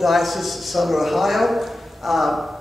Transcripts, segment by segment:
Diocese of Southern Ohio, uh,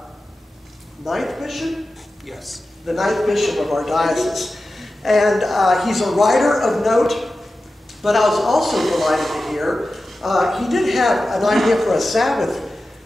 ninth bishop, Yes. the ninth bishop of our diocese. And uh, he's a writer of note, but I was also delighted to hear uh, he did have an idea for a Sabbath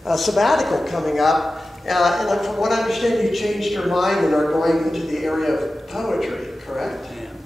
uh, sabbatical coming up. Uh, and from what I understand, you changed your mind and are going into the area of poetry, correct? Am.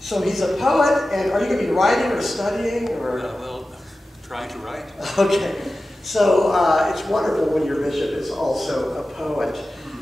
So he's a poet, and are you going to be writing or studying? Or? Trying to write. Okay, so uh, it's wonderful when your bishop is also a poet.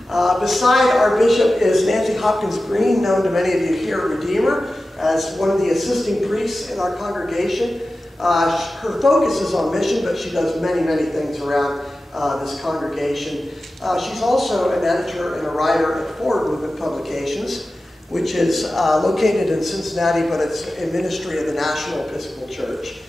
Uh, beside our bishop is Nancy Hopkins Green, known to many of you here at Redeemer as one of the assisting priests in our congregation. Uh, her focus is on mission, but she does many, many things around uh, this congregation. Uh, she's also an editor and a writer at Forward Movement Publications, which is uh, located in Cincinnati, but it's a ministry of the National Episcopal Church.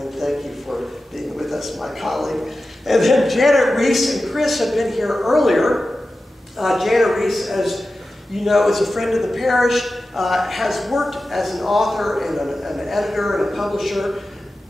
And thank you for being with us, my colleague. And then Jana Riess and Chris have been here earlier. Uh, Jana Riess, as you know, is a friend of the parish, uh, has worked as an author and an, an editor and a publisher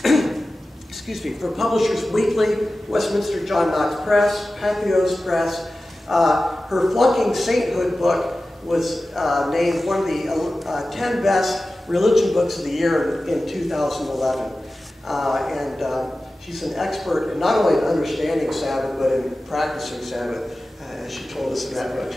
excuse me, for Publishers Weekly, Westminster John Knox Press, Patheos Press. Uh, her Flunking Sainthood book was uh, named one of the uh, 10 best religion books of the year in, in 2011. Uh, and uh, she's an expert in not only in understanding Sabbath, but in practicing Sabbath, uh, as she told us in that book.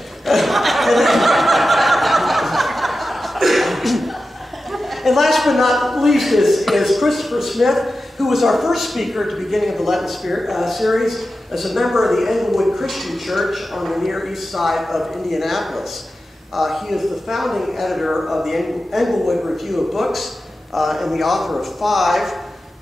and last but not least is, is Christopher Smith, who was our first speaker at the beginning of the Lenten Spirit, uh, series as a member of the Englewood Christian Church on the Near East Side of Indianapolis. Uh, he is the founding editor of the Englewood Review of Books uh, and the author of five,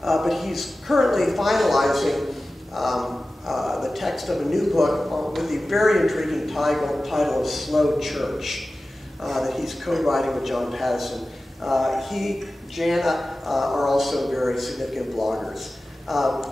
uh, but he's currently finalizing um, uh, the text of a new book with the very intriguing title, title of Slow Church uh, that he's co-writing with John Pattison. Uh, he, Jana, uh, are also very significant bloggers. Um,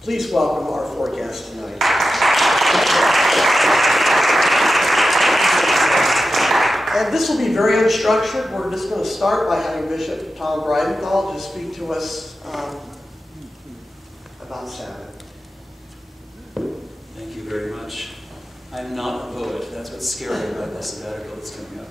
please welcome our four guests tonight. And this will be very unstructured. We're just going to start by having Bishop Tom Breidenthal just speak to us um, about Sabbath. Thank you very much. I'm not a poet. That's what's scary about the sabbatical that's coming up.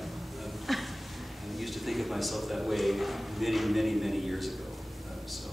Um, I used to think of myself that way many, many, many years ago. Uh, so,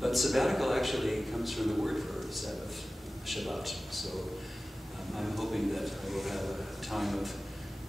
but sabbatical actually comes from the word for Sabbath, Shabbat. So um, I'm hoping that I will have a time of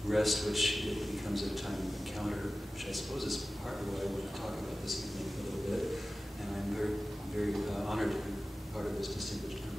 rest, which it becomes a time of encounter, which I suppose is partly what I want to talk about this evening a little bit. And I'm very, very uh, honored to be part of this distinguished company.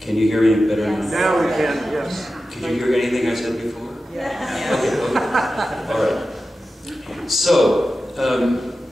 Can you hear me better Yes. now? Now we can, yes. Can you hear anything I said before? Yeah. Okay, okay. All right. So, um,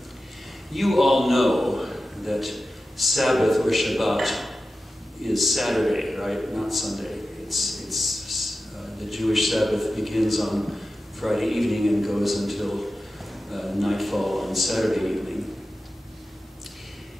you all know that Sabbath or Shabbat is Saturday, right? Not Sunday. Uh, the Jewish Sabbath begins on Friday evening and goes until uh, nightfall on Saturday evening.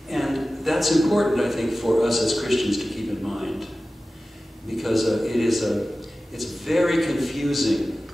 And that's important, I think, for us as Christians to keep in mind, because uh, it is a, it's very confusing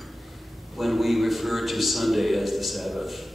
when we refer to Sunday as the Sabbath.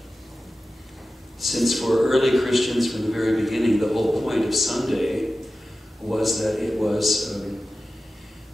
Since for early Christians from the very beginning, the whole point of Sunday was that it was, um,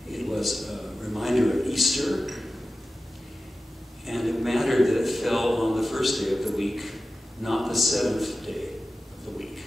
it was a reminder of Easter, and it mattered that it fell on the first day of the week, not the seventh day of the week.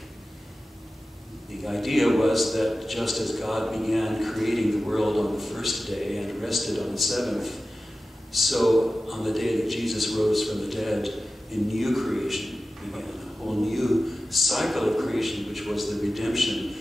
The idea was that just as God began creating the world on the first day and rested on the seventh, so on the day that Jesus rose from the dead, a new creation began, a whole new cycle of creation, which was the redemption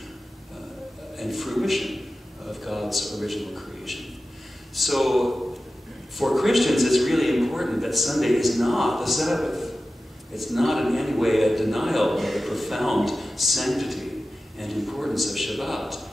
uh, and fruition of God's original creation. So for Christians, it's really important that Sunday is not the Sabbath. It's not in any way a denial of the profound sanctity and importance of Shabbat.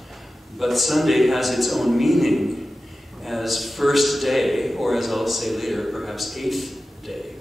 But Sunday has its own meaning as first day, or as I'll say later, perhaps eighth day.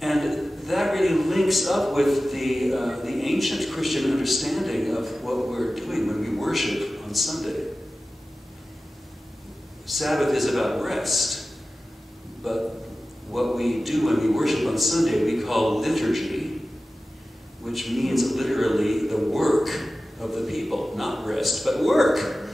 And that really links up with the, uh, the ancient Christian understanding of what we're doing when we worship on Sunday. Sabbath is about rest, but what we do when we worship on Sunday we call liturgy, which means literally the work of the people, not rest, but work.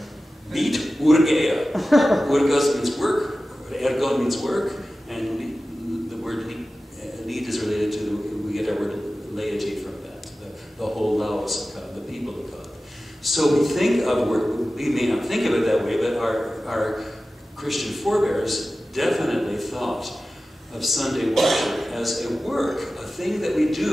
Beat urgeia. Urgos means work, ergon means work,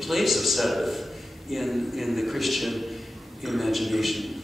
place of Sabbath in, in the Christian imagination?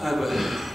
I,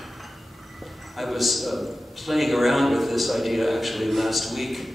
I was uh, playing around with this idea actually last week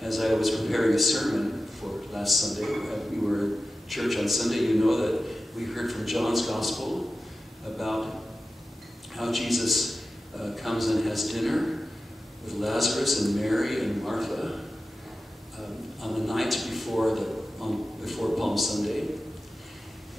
as I was preparing a sermon for last Sunday. Uh, we were at church on Sunday. You know that we heard from John's Gospel about how Jesus uh, comes and has dinner with Lazarus and Mary and Martha um, on the night before the before Palm Sunday,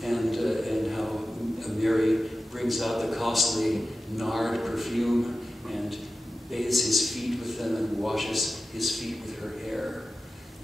and uh, and how Mary brings out the costly nard perfume and bathes his feet with them and washes his feet with her hair,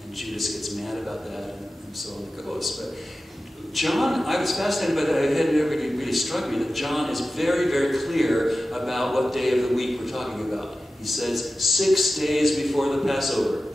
and Judas gets mad about that, and, and so on it goes. But John, I was fascinated by that. It had really, really struck me that John is very, very clear about what day of the week we're talking about. He says six days before the Passover.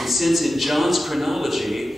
And since in John's chronology,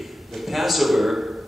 Passover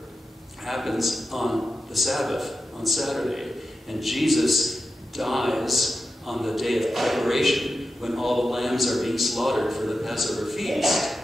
happens on the Sabbath, on Saturday, and Jesus dies on the day of preparation when all the lambs are being slaughtered for the Passover feast.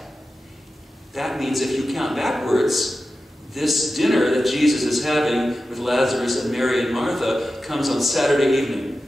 That means if you count backwards, this dinner that Jesus is having with Lazarus and Mary and Martha comes on Saturday evening.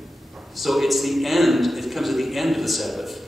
So it's the end, it comes at the end of the Sabbath.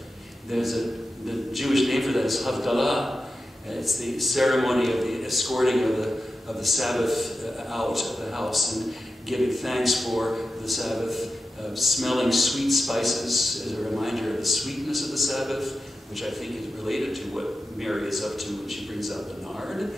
There's a, the Jewish name for that is Havdalah. It's the ceremony of the escorting of the, of the Sabbath uh, out of the house and giving thanks for the Sabbath, uh, smelling sweet spices as a reminder of the sweetness of the Sabbath, which I think is related to what Mary is up to when she brings out the nard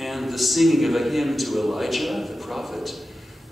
and the singing of a hymn to Elijah, the prophet,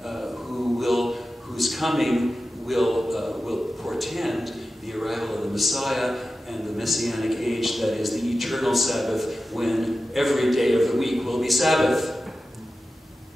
uh, who will, whose coming will, uh, will portend the arrival of the Messiah and the Messianic age that is the eternal Sabbath when every day of the week will be Sabbath.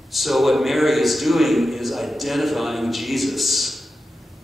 So what Mary is doing is identifying Jesus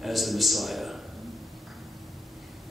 as the Messiah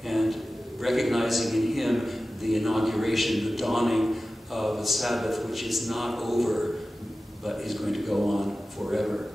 and recognizing in him the inauguration, the dawning of a Sabbath which is not over, but is going to go on forever.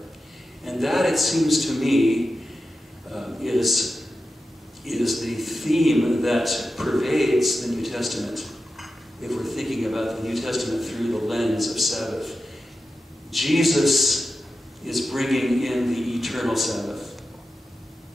And that, it seems to me, uh, is, is the theme that pervades the New Testament. If we're thinking about the New Testament through the lens of Sabbath. Jesus is bringing in the eternal Sabbath,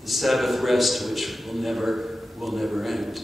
the Sabbath rest which will never, will never end.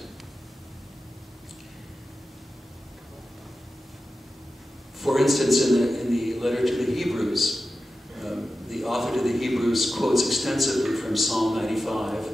For instance, in the, in the letter to the Hebrews, um, the author to the Hebrews quotes extensively from Psalm 95, uh,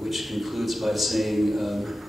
which concludes by saying, um,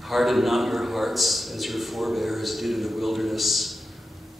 Harden not your hearts as your forebears did in the wilderness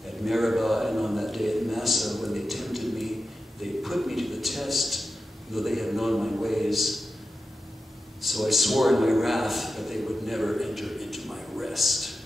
at Meribah and on that day at Massah, when they tempted me. They put me to the test, though they had known my ways. So I swore in my wrath that they would never enter into my rest.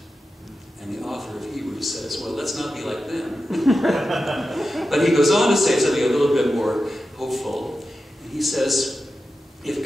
And the author of Hebrews says, well, let's not be like them. but he goes on to say something a little bit more hopeful. And he says,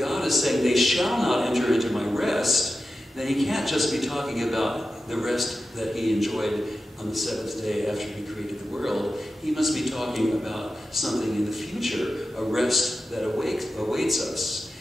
God is saying they shall not enter into my rest, then he can't just be talking about the rest that he enjoyed on the seventh day after he created the world. He must be talking about something in the future, a rest that awakes, awaits us.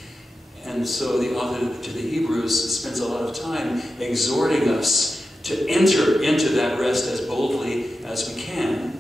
And so the author to the Hebrews spends a lot of time exhorting us to enter into that rest as boldly as we can.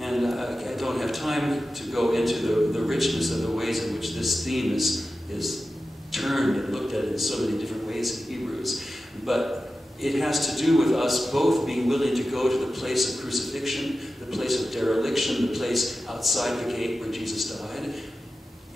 And uh, I don't have time to go into the, the richness of the ways in which this theme is, is turned and looked at in so many different ways in Hebrews. But it has to do with us both being willing to go to the place of crucifixion, the place of dereliction, the place outside the gate where Jesus died,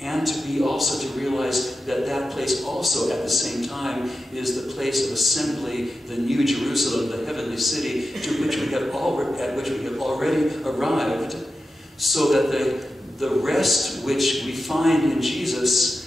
and to be also to realize that that place also at the same time is the place of assembly, the new Jerusalem, the heavenly city, to which we have at which we have already arrived, so that the, the rest which we find in Jesus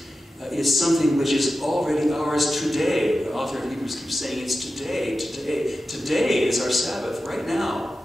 is something which is already ours today. The author of Hebrews keeps saying it's today, today. Today is our Sabbath, right now.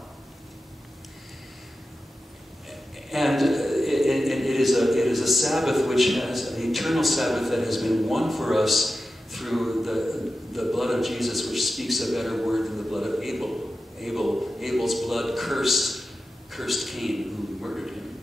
And uh, it, it, it, is a, it is a Sabbath which has an eternal Sabbath that has been won for us through the, the blood of Jesus, which speaks a better word than the blood of Abel. Abel Abel's blood cursed, cursed Cain, who murdered him.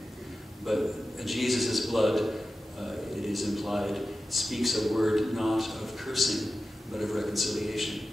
But Jesus' blood it is implied, speaks a word not of cursing, but of reconciliation.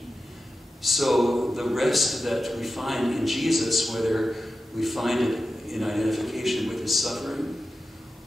So the rest that we find in Jesus, whether we find it in identification with his suffering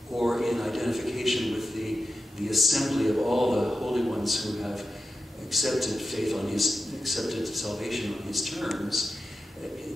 or in identification with the, the assembly of all the holy ones who have accepted faith on his, accepted salvation on his terms,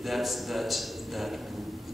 that's, that, that,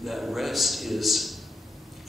that rest is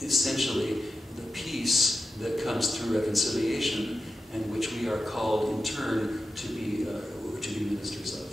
essentially the peace that comes through reconciliation and which we are called in turn to be, uh, to be ministers of.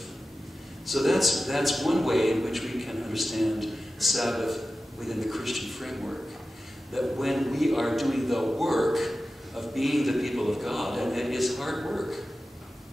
So that's, that's one way in which we can understand Sabbath within the Christian framework. That when we are doing the work of being the people of God, and it is hard work,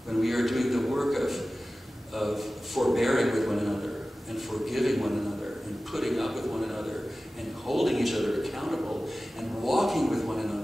when we are doing the work of, of forbearing with one another and forgiving one another and putting up with one another and holding each other accountable and walking with one another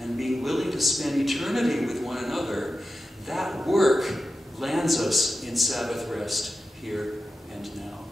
and being willing to spend eternity with one another, that work lands us in Sabbath rest here and now.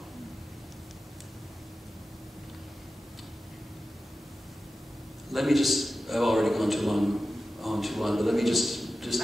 Let me just, I've already gone too long, on too long, but let me just, just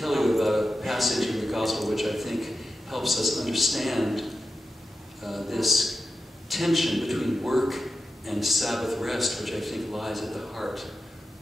tell you about a passage in the Gospel which I think helps us understand uh, this tension between work and Sabbath rest, which I think lies at the heart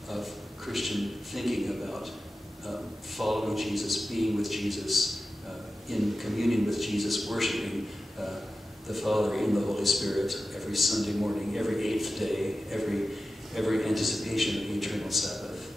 of Christian thinking about um, following Jesus, being with Jesus, uh, in communion with Jesus, worshiping uh, the Father in the Holy Spirit every Sunday morning, every eighth day, every, every anticipation of the eternal Sabbath.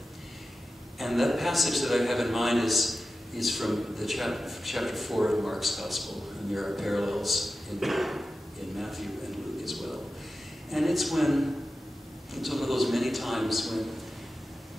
And that passage that I have in mind is, is from the chap chapter 4 of Mark's Gospel, and there are parallels in, in Matthew and Luke as well. And it's when, it's one of those many times when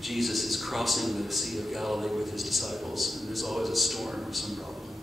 Jesus is crossing the Sea of Galilee with his disciples, and there's always a storm or some problem.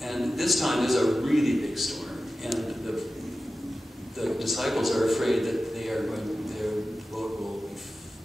and this time there's a really big storm, and the, the disciples are afraid that they are going, their boat will,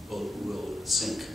boat will sink.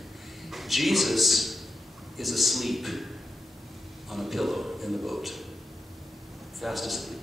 Jesus is asleep on a pillow in the boat, fast asleep.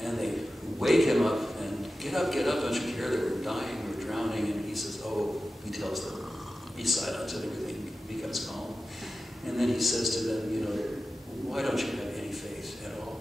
And they wake him up and get up, get up, don't you care that we're dying, drowning? And he says, oh, he tells them, be silent and everything becomes calm. And then he says to them, you know, why don't you have any faith? At all?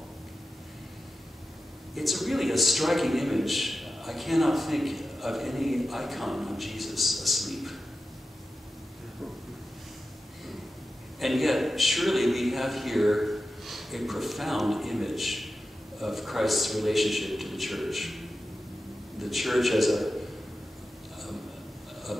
It's really a striking image. I cannot think of any icon of Jesus asleep. And yet, surely we have here a profound image of Christ's relationship to the church. The church as a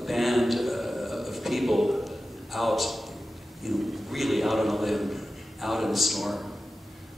band uh, of people out, you know, really out on a limb, out in the storm,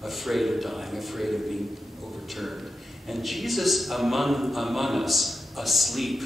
afraid of dying, afraid of being overturned. And Jesus among, among us, asleep,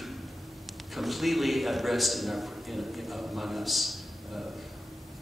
completely at rest in our, in, in, among us, uh,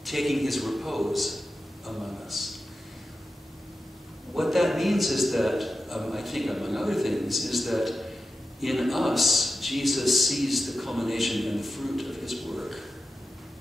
taking his repose among us. What that means is that, um, I think among other things, is that in us, Jesus sees the culmination and the fruit of his work.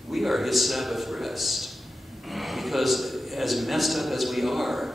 We are his Sabbath rest. Because as messed up as we are,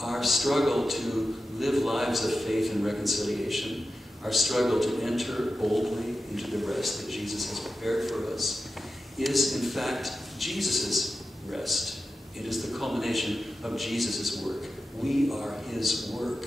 our struggle to live lives of faith and reconciliation, our struggle to enter boldly into the rest that Jesus has prepared for us, is in fact Jesus' rest. It is the culmination of Jesus' work. We are his work.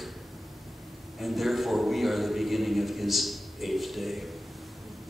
And therefore, we are the beginning of his eighth day.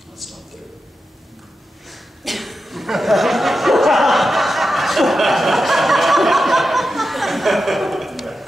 I'll stop there.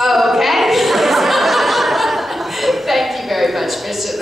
Okay. Thank you very much, Bishop.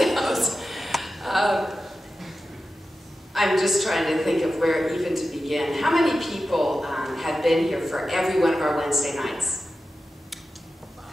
Um, I'm just trying to think of where even to begin. How many people um, have been here for every one of our Wednesday nights?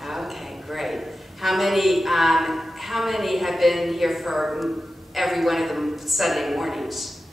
Okay, great. How many, um, how many have been here for every one of the Sunday mornings?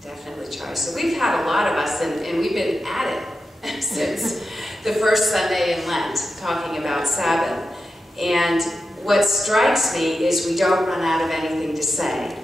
Definitely try. So we've had a lot of us, and, and we've been at it since the first Sunday in Lent, talking about Sabbath. And what strikes me is we don't run out of anything to say.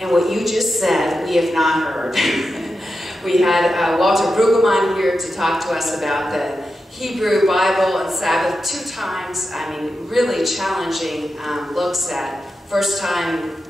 And what you just said, we have not heard. we had uh, Walter Brueggemann here to talk to us about the Hebrew Bible and Sabbath two times. I mean, really challenging um, looks at first time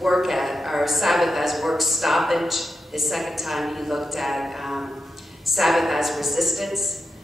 work at, or Sabbath as work stoppage. His second time he looked at um, Sabbath as resistance.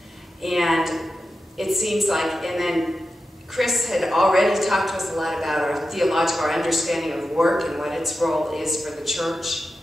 And it seems like, and then Chris had already talked to us a lot about our theological, our understanding of work and what its role is for the church.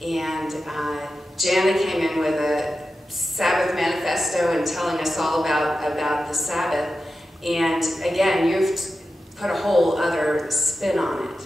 And uh, Jana came in with a Sabbath manifesto and telling us all about, about the Sabbath. And again, you've put a whole other spin on it.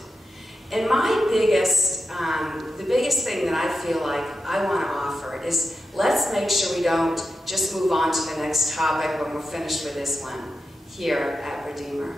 And my biggest, um, the biggest thing that I feel like I want to offer is let's make sure we don't just move on to the next topic when we're finished with this one here at Redeemer.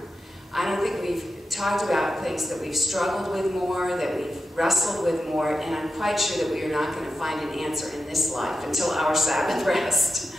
I don't think we've talked about things that we've struggled with more, that we've wrestled with more, and I'm quite sure that we are not going to find an answer in this life until our Sabbath rest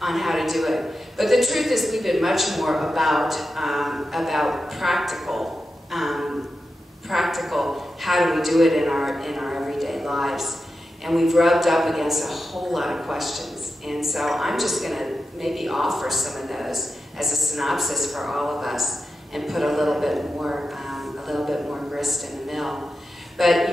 on how to do it. But the truth is we've been much more about, um, about practical, um, practical, how do we do it in our, in our everyday lives. And we've rubbed up against a whole lot of questions. And so I'm just going to maybe offer some of those as a synopsis for all of us and put a little bit more, um, a little bit more grist in the mill. But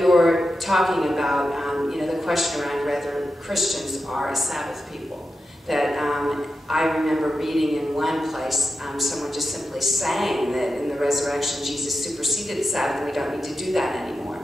you're talking about, um, you know, the question around whether Christians are a Sabbath people. That um, I remember reading in one place, um, someone just simply saying that in the resurrection, Jesus superseded the Sabbath, and we don't need to do that anymore.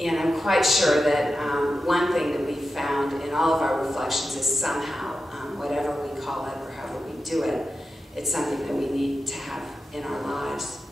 And I'm quite sure that um, one thing that we found in all of our reflections is somehow, um, whatever we call it or however we do it, it's something that we need to have in our lives.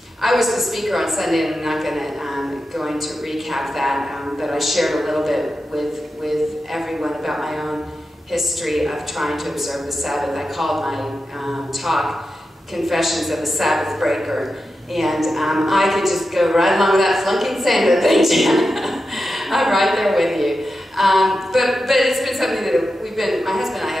I was the speaker on Sunday, and I'm not going to um, going to recap that, um, but I shared a little bit with with everyone about my own history of trying to observe the Sabbath. I called my um, talk "Confessions of a Sabbath Breaker," And um, I could just go right along with that flunking Santa thing, Jan. I'm right there with you. Um, but but it's been something that we've been, my husband and I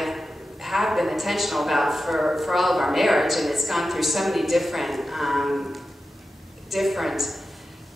have, been intentional about for, for all of our marriage, and it's gone through so many different, um, different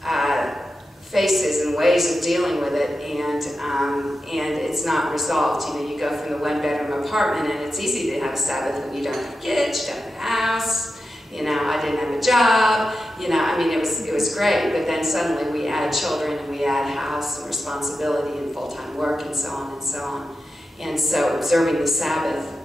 uh, faces and ways of dealing with it, and um, and it's not resolved. You know, you go from the one bedroom apartment, and it's easy to have a Sabbath when you don't have kids, you don't have a house, you know, I didn't have a job. You know, I mean, it was it was great. But then suddenly we add children and we add house and responsibility and full time work and so on and so on. And so observing the Sabbath at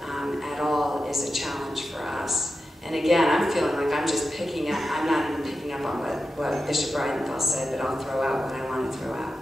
all is a challenge for us. And again, I'm feeling like I'm just picking up, I'm not even picking up on what, what Bishop Breidenthal said, but I'll throw out what I want to throw out.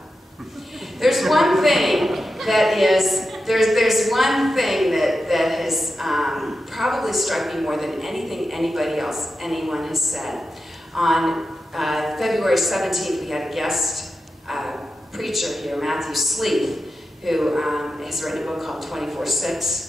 There's one thing that is, there's, there's one thing that, that has um, probably struck me more than anything anybody else, anyone has said. On uh, February 17th, we had a guest uh, preacher here, Matthew Sleeth, who um, has written a book called 24-6,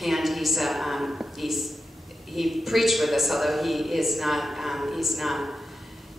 and he's, a, um, he's, he preached with us, although he is not, um, he's not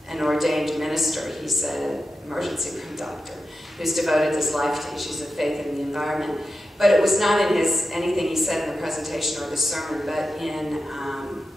an ordained minister, he's an emergency room doctor who's devoted his life to issues of faith in the environment. But it was not in his anything he said in the presentation or the sermon, but in um,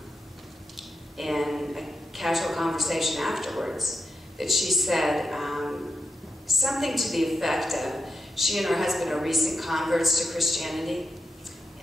in a casual conversation afterwards that she said um, something to the effect of she and her husband are recent converts to Christianity.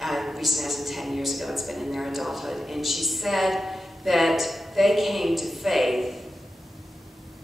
Uh, recent as in 10 years ago, it's been in their adulthood. And she said that they came to faith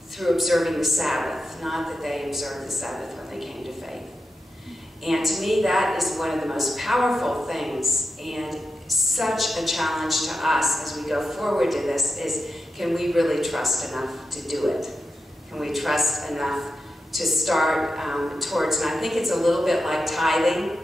through observing the Sabbath, not that they observed the Sabbath when they came to faith. And to me, that is one of the most powerful things and such a challenge to us as we go forward to this is can we really trust enough to do it? Can we trust enough to start um, towards, and I think it's a little bit like tithing.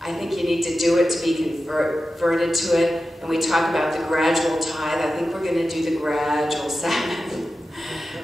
I think you need to do it to be converted to it. And we talk about the gradual tithe. I think we're going to do the gradual Sabbath.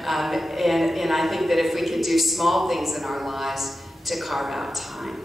um, and, and I think that if we can do small things in our lives to carve out time.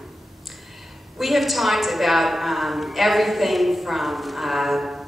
We have talked about um, everything from uh,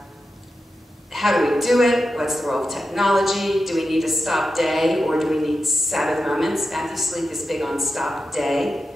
how do we do it? What's the role of technology? Do we need a stop day or do we need Sabbath moments? Matthew Sleeth is big on stop day.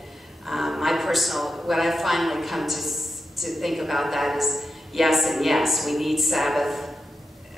Um, my personal, what I've finally come to, to think about that is yes and yes. We need Sabbath,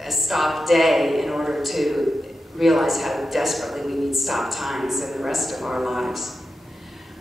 a stop day in order to realize how desperately we need stop times in the rest of our lives.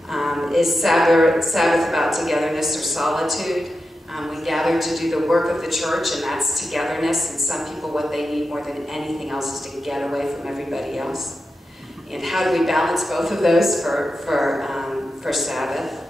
Um, is Sabbath, Sabbath about togetherness or solitude? Um, we gather to do the work of the church, and that's togetherness. And some people, what they need more than anything else is to get away from everybody else. And how do we balance both of those for, for, um, for Sabbath?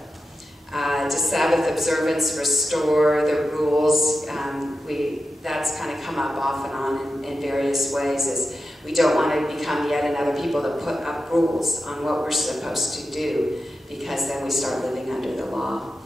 Uh, does Sabbath observance restore the rules? Um, we, that's kind of come up off and on in, in various ways. Is we don't want to become yet another people that put up rules on what we're supposed to do because then we start living under the law.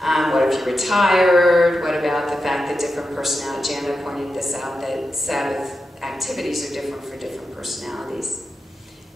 Um, what if you're retired? What about the fact that different personalities, Jana pointed this out, that Sabbath activities are different for different personalities.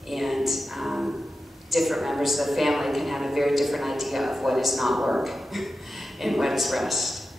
And um, different members of the family can have a very different idea of what is not work and what is rest.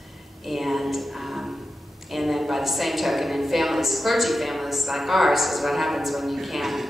And, um, and then by the same token, in families, clergy families like ours, is what happens when you can't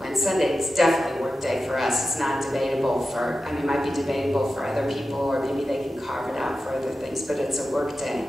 when Sunday is definitely work day for us. It's not debatable for, I mean, it might be debatable for other people, or maybe they can carve it out for other things, but it's a work day.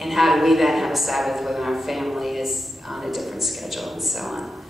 And how do we then have a Sabbath when our family is on a different schedule and so on.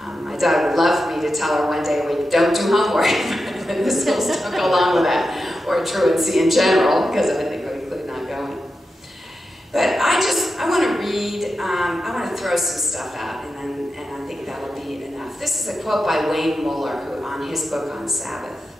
Um, my daughter would love me to tell her one day a week, don't do homework, and the schools don't along with that, or truancy in general, because I think we include not going. But I just, I want to read, um, I want to throw some stuff out, and then, and I think that'll be enough. This is a quote by Wayne Muller, who, on his book on Sabbath.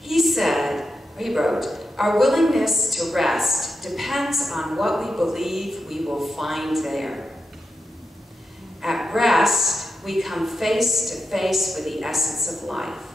He said, he wrote, our willingness to rest depends on what we believe we will find there. At rest, we come face to face with the essence of life.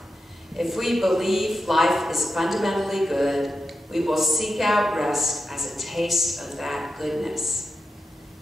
If we believe life is fundamentally good, we will seek out rest as a taste of that goodness.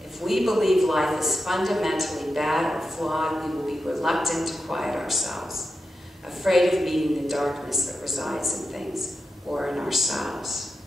If we believe life is fundamentally bad or flawed, we will be reluctant to quiet ourselves, afraid of meeting the darkness that resides in things or in ourselves.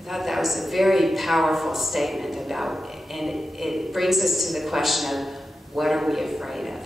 I thought that was a very powerful statement about, and it, it brings us to the question of what are we afraid of?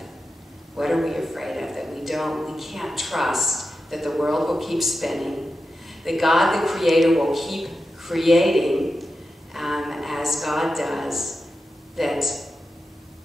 What are we afraid of? That we don't, we can't trust that the world will keep spinning, that God, the Creator, will keep creating um, as God does, that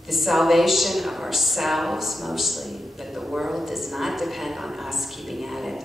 the salvation of ourselves mostly, but the world does not depend on us keeping at it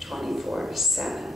24 7.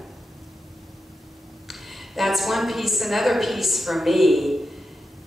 That's one piece. Another piece for me,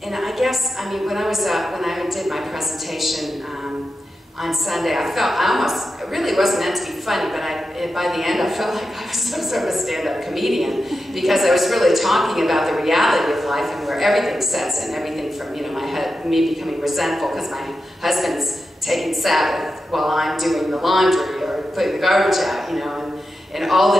and I guess, I mean, when I was uh, when I did my presentation um, on Sunday, I felt, I almost, it really wasn't meant to be funny, but I, by the end I felt like I was some sort of a stand-up comedian because I was really talking about the reality of life and where everything sets in, everything from, you know, my me becoming resentful because my husband's taking Sabbath while I'm doing the laundry or putting the garbage out, you know, and, and all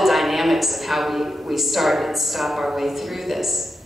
the dynamics of how we, we start and stop our way through this.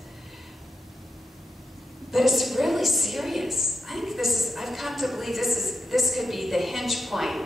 But it's really serious. I think this is, I've come to believe this is, this could be the hinge point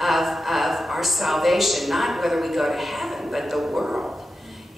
of, of our salvation, not whether we go to heaven, but the world.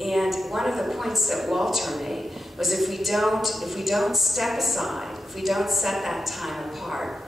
And one of the points that Walter made was if we don't, if we don't step aside, if we don't set that time apart,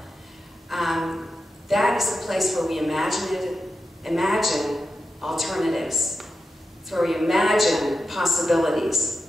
um, that is the place where we imagine it, imagine alternatives. It's where we imagine possibilities,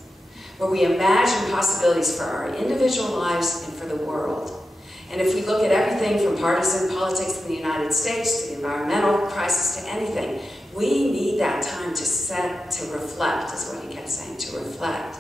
where we imagine possibilities for our individual lives and for the world. And if we look at everything from partisan politics in the United States to the environmental crisis to anything, we need that time to set, to reflect, is what he kept saying, to reflect,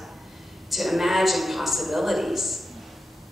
to imagine possibilities,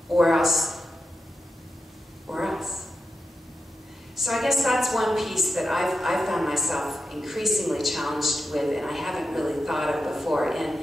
or else, or else. So I guess that's one piece that I've, I've found myself increasingly challenged with and I haven't really thought of before. And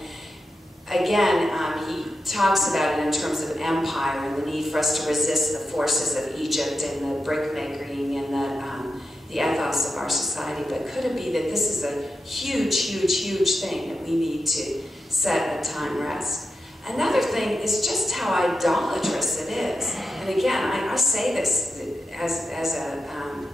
again, um, he talks about it in terms of empire and the need for us to resist the forces of Egypt and the brick making and the, um, the ethos of our society. But could it be that this is a huge, huge, huge thing that we need to set a time rest? Another thing is just how idolatrous it is. And again, I, I say this as, as, a, um,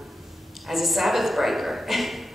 as a Sabbath breaker,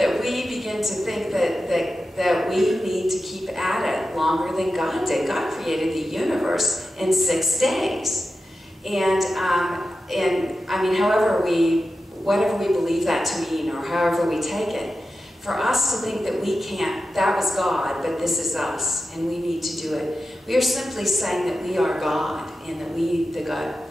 that we begin to think that, that, that we need to keep at it longer than God did. God created the universe in six days. And, um, and I mean, however we, whatever we believe that to mean or however we take it, for us to think that we can't, that was God, but this is us, and we need to do it. We are simply saying that we are God, and that we, the God,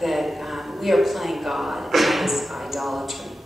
that um, we are playing God, is idolatry.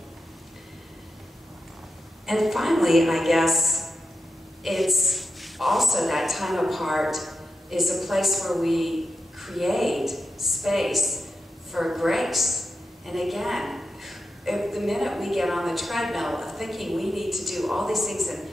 And finally, I guess, it's also that time apart is a place where we create space for grace. And again, if the minute we get on the treadmill of thinking we need to do all these things, and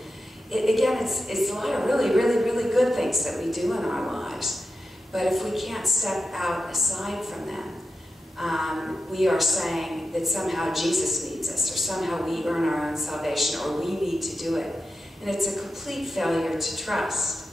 it, again, it's, it's a lot of really, really, really good things that we do in our lives. But if we can't step out aside from them, um, we are saying that somehow Jesus needs us, or somehow we earn our own salvation, or we need to do it. And it's a complete failure to trust.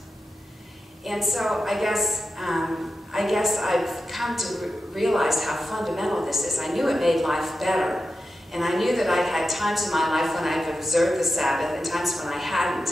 And so I guess, um, I guess I've come to re realize how fundamental this is. I knew it made life better. And I knew that I'd had times in my life when I've observed the Sabbath and times when I hadn't.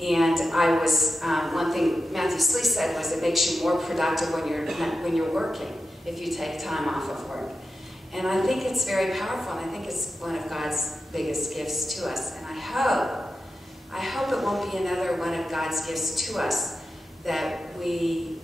And I was, um, one thing Matthew Sleeth said was it makes you more productive when you're, when you're working, if you take time off of work. And I think it's very powerful, and I think it's one of God's biggest gifts to us. And I hope, I hope it won't be another one of God's gifts to us that we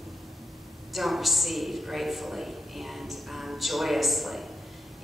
don't receive gratefully and um, joyously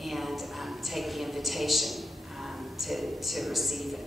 and um, take the invitation um, to, to receive it.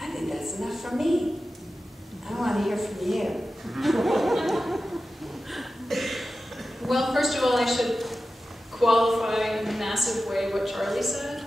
I think that's enough for me. I want to hear from you. well, first of all, I should qualify in a massive way what Charlie said,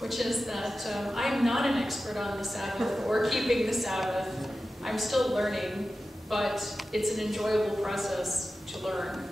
which is that um, I'm not an expert on the Sabbath or keeping the Sabbath. I'm still learning, but it's an enjoyable process to learn.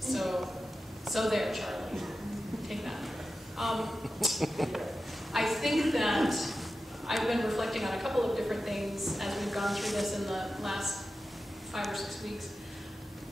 So, so there, Charlie. Take that. Um, I think that I've been reflecting on a couple of different things as we've gone through this in the last five or six weeks.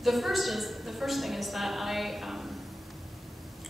The first is the first thing is that I um,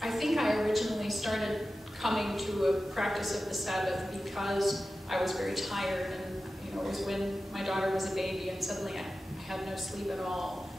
I think I originally started coming to a practice of the Sabbath because I was very tired and you know it was when my daughter was a baby and suddenly I, I had no sleep at all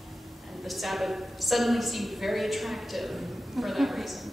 and the Sabbath suddenly seemed very attractive for that reason.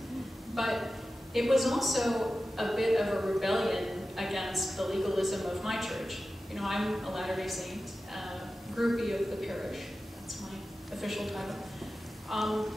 But it was also a bit of a rebellion against the legalism of my church. You know, I'm a Latter-day Saint, uh, groupie of the parish. Official title. Um,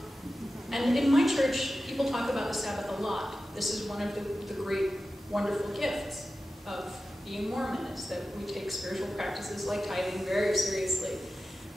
and in my church, people talk about the Sabbath a lot. This is one of the, the great, wonderful gifts of being Mormon, is that we take spiritual practices like tithing very seriously.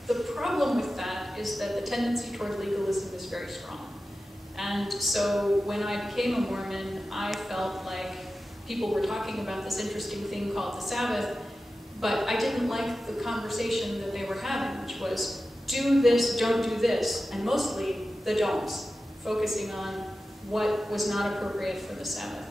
The problem with that is that the tendency toward legalism is very strong. And so when I became a Mormon, I felt like people were talking about this interesting thing called the Sabbath, but I didn't like the conversation that they were having, which was, do this, don't do this, and mostly the don'ts, focusing on what was not appropriate for the Sabbath.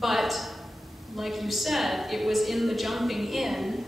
But, like you said, it was in the jumping in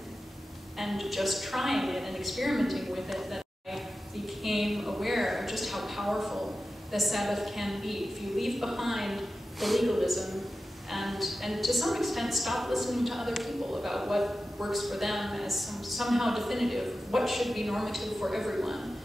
and just trying it and experimenting with it that I became aware of just how powerful the Sabbath can be. If you leave behind the legalism and, and to some extent stop listening to other people about what works for them as some, somehow definitive, what should be normative for everyone,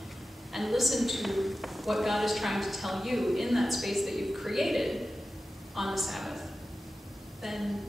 and listen to what God is trying to tell you in that space that you've created on the Sabbath, then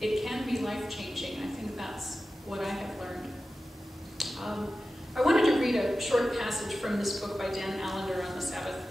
it can be life-changing. I think that's what I have learned. Um, I wanted to read a short passage from this book by Dan Allender on the Sabbath.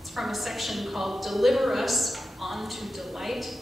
It's from a section called Deliver Us On to Delight,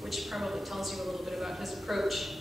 which probably tells you a little bit about his approach.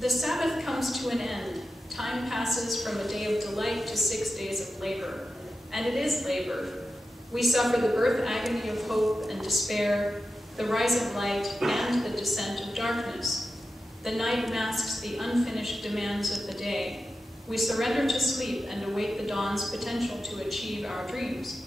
The Sabbath comes to an end. Time passes from a day of delight to six days of labor. And it is labor. We suffer the birth agony of hope and despair, the rise of light and the descent of darkness. The night masks the unfinished demands of the day. We surrender to sleep and await the dawn's potential to achieve our dreams.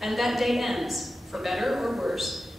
And that day ends, for better or worse.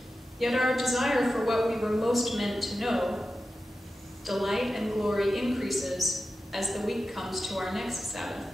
Yet our desire for what we were most meant to know, delight and glory increases as the week comes to our next Sabbath.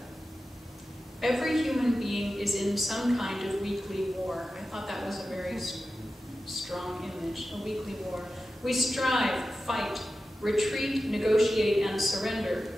Every human being is in some kind of weekly war. I thought that was a very strong image, a weekly war. We strive, fight, retreat, negotiate, and surrender.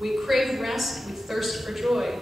We crave rest, we thirst for joy.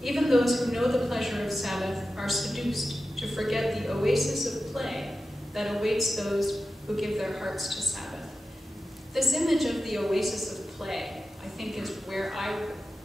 Even those who know the pleasure of Sabbath are seduced to forget the oasis of play that awaits those who give their hearts to Sabbath. This image of the oasis of play, I think, is where I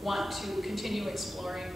want to continue exploring.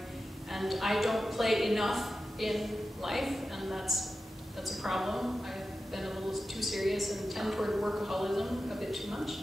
And I don't play enough in life, and that's, that's a problem. I've been a little too serious and tend toward workaholism a bit too much.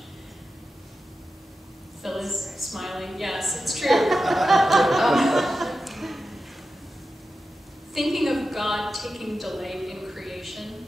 Phil is smiling. Yes, it's true. um, thinking of God taking delight in creation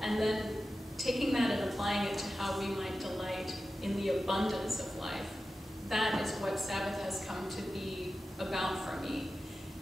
and then taking that and applying it to how we might delight in the abundance of life, that is what Sabbath has come to be about for me.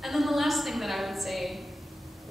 And then the last thing that I would say,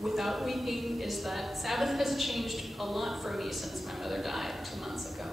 without weeping, is that Sabbath has changed a lot for me since my mother died two months ago.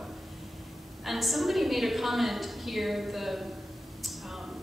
And somebody made a comment here, the, um,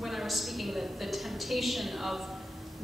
when I was speaking, that the temptation of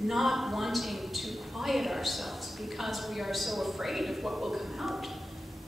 not wanting to quiet ourselves because we are so afraid of what will come out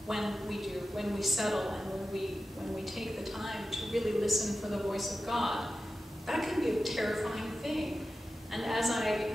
when we do, when we settle and when we, when we take the time to really listen for the voice of God. That can be a terrifying thing. And as I,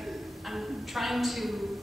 I'm trying to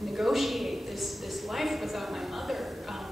negotiate this, this life without my mother, um,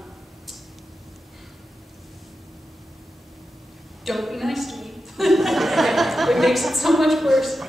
don't be nice to me. it makes it so much worse.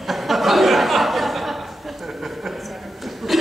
you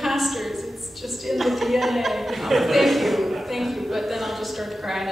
pastors, it's just in the DNA. Thank you, thank you. But then I'll just start to cry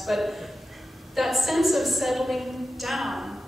But that sense of settling down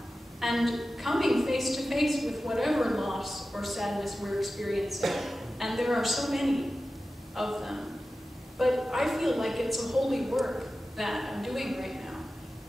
and coming face to face with whatever loss or sadness we're experiencing. And there are so many of them. But I feel like it's a holy work that I'm doing right now.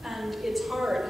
And it's hard,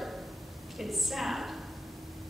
it's sad,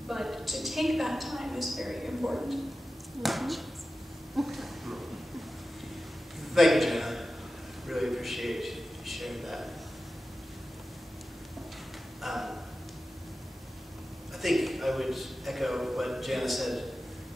but to take that time is very important. Thank you, Jana. Really appreciate you sharing that. Um, I think I would echo what Jana said,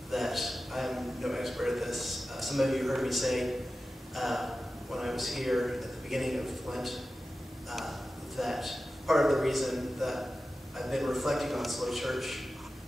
that I'm no expert at this. Uh, some of you heard me say uh, when I was here at the beginning of Lent uh, that part of the reason that I've been reflecting on Slow Church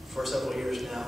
for several years now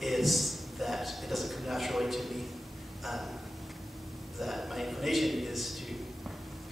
is that it doesn't come naturally to me. Um, that my inclination is to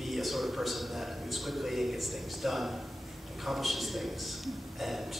be a sort of person that moves quickly and gets things done, accomplishes things, and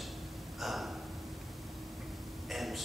um, and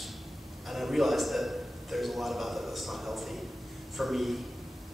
and I realize that there's a lot about that that's not healthy for me,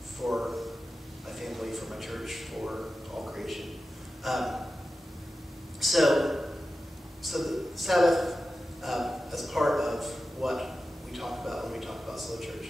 for my family, for my church, for all creation. Um, so, so the Sabbath, um, as part of what we talk about when we talk about slow church,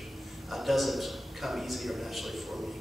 uh, doesn't come easy or naturally for me.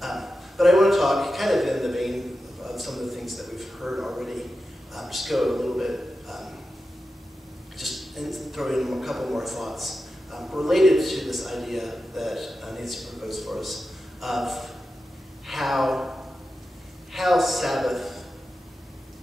Um, but I want to talk kind of in the vein of, of some of the things that we've heard already. Um, just go a little bit, um, just throw in a couple more thoughts um, related to this idea that uh, Nancy proposed for us of how how Sabbath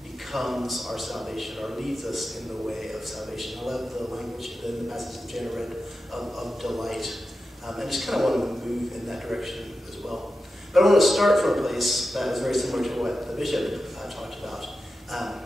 becomes our salvation or leads us in the way of salvation. I love the language in the passage Jana read of, of delight. Um, and just kind of want to move in that direction as well. But I want to start from a place that is very similar to what the bishop uh, talked about. Um,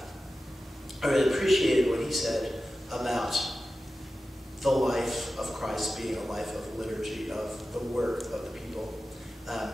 I really appreciated what he said about the life of Christ being a life of liturgy, of the work of the people. Um,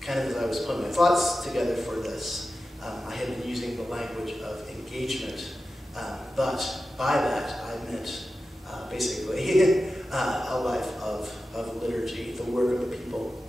kind of as I was putting my thoughts together for this, um, I had been using the language of engagement, um, but by that I meant uh, basically uh, a life of, of liturgy, the work of the people.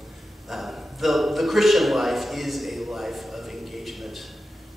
Um, the, the Christian life is a life of engagement.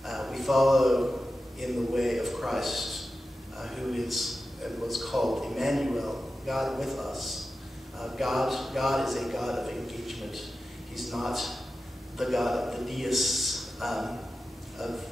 Uh, we follow in the way of Christ, uh, who is and was called Emmanuel, God with us. Uh, God, God is a God of engagement. He's not the God of the deists um, of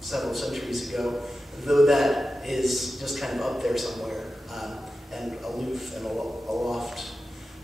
several centuries ago, though that is just kind of up there somewhere um, and aloof and aloft.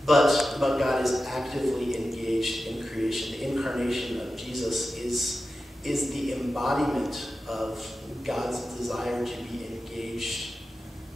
But, but God is actively engaged in creation. The incarnation of Jesus is, is the embodiment of God's desire to be engaged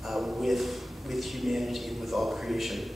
uh, with, with humanity and with all creation.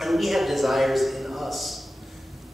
And we have desires in us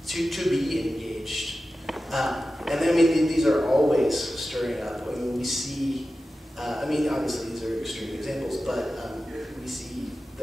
to, to be engaged. Um, and I mean, these are always stirring up. I mean, we see, uh, I mean, obviously these are extreme examples, but see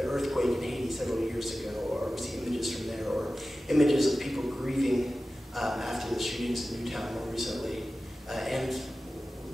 the earthquake in Haiti several years ago, or we see images from there, or images of people grieving um, after the shootings in Newtown more recently. Uh, and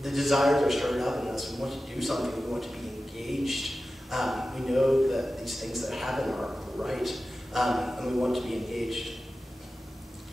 the desires are stirred up in us. We want to do something. We want to be engaged. Um, we know that these things that happen are right, um, and we want to be engaged.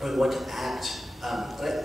We want to act. Um, and, I,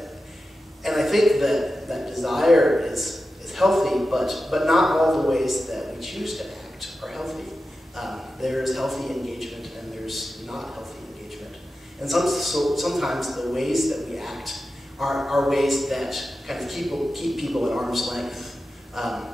and I think that that desire is, is healthy, but, but not all the ways that we choose to act are healthy. Um, there's healthy engagement and there's not healthy engagement. And some, so sometimes the ways that we act are, are ways that kind of keep, keep people at arm's length. Um,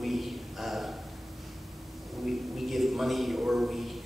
we, uh, we, we give money or we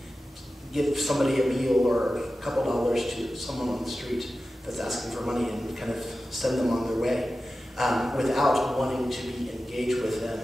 give somebody a meal or a couple dollars to someone on the street that's asking for money and kind of send them on their way um, without wanting to be engaged with them,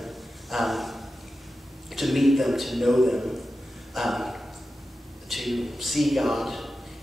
um, to meet them, to know them, um, to see God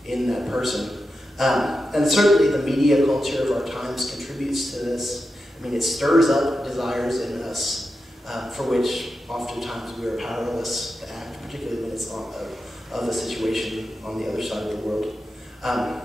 in that person. Um, and certainly the media culture of our times contributes to this. I mean, it stirs up desires in us um, for which oftentimes we are powerless to act, particularly when it's on a, of a situation on the other side of the world. Um,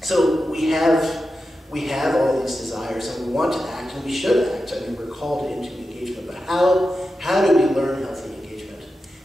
so we have we have all these desires and we want to act and we should act. I mean, we're called into engagement. But how how do we learn engagement?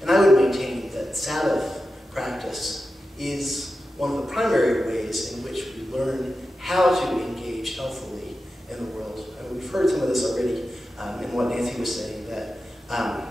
And I would maintain that Sabbath practice is one of the primary ways in which we learn how to engage healthily in the world. And we've heard some of this already um, in what Nancy was saying that um,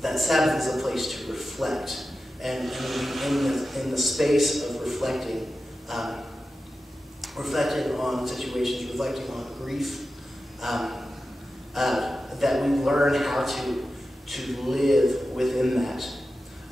that Sabbath is a place to reflect, and, and in, the, in the space of reflecting, um, reflecting on situations, reflecting on grief, um, uh, that we learn how to to live within that,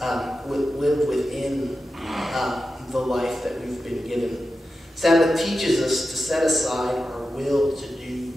um, live within uh, the life that we've been given. Sabbath teaches us to set aside our will to do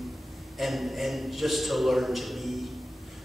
and, and just to learn to be,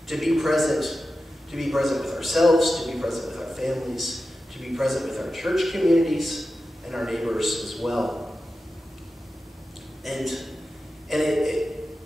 to be present, to be present with ourselves, to be present with our families, to be present with our church communities and our neighbors as well. And, and it, it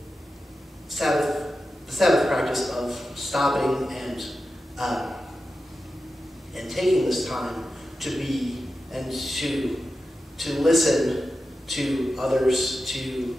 Sabbath, the Sabbath practice of stopping and, um, and taking this time to be and to, to listen to others, to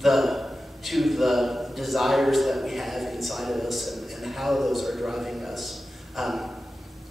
the, to the desires that we have inside of us and, and how those are driving us um,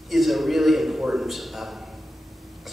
is a really important, um,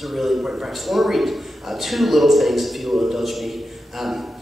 a really important practice. I want to read uh, two little things, if you will indulge me. Um,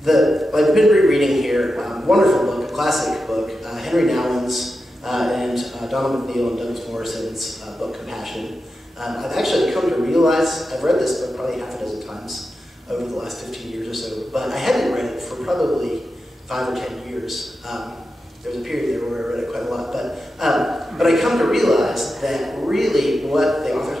the, I've been rereading here, um, wonderful book, a classic book, uh, Henri Nouwen's uh, and uh, Donald McNeill and Douglas Morrison's uh, book, Compassion. Um, I've actually come to realize, I've read this book probably half a dozen times over the last 15 years or so, but I hadn't read it for probably five or 10 years. Um, there was a period there where I read it quite a lot, but, um, but I come to realize that really what the authors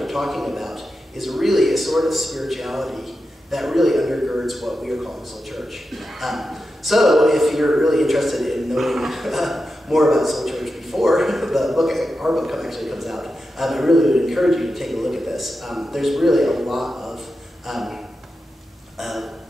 are talking about is really a sort of spirituality that really undergirds what we are calling Slow Church. Um, so if you're really interested in knowing uh, more about Slow Church before the book, our book actually comes out, um, I really would encourage you to take a look at this. Um, there's really a lot of, uh,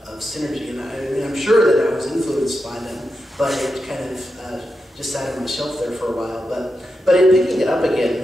of synergy, and I, I mean, I'm sure that I was influenced by them, but it kind of uh, just sat on my shelf there for a while. But, but in picking it up again,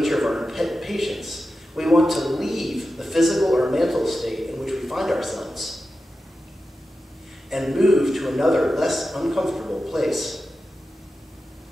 nature of our patience, we want to leave the physical or mental state in which we find ourselves and move to another, less uncomfortable place.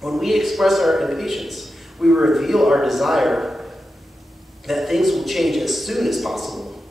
When we express our impatience, we reveal our desire that things will change as soon as possible.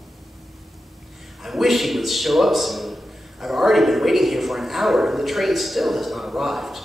I wish he would show up soon. I've already been waiting here for an hour and the train still has not arrived.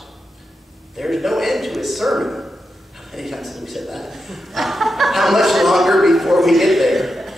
There's no end to his sermon. Have we said that? How much longer before we get there?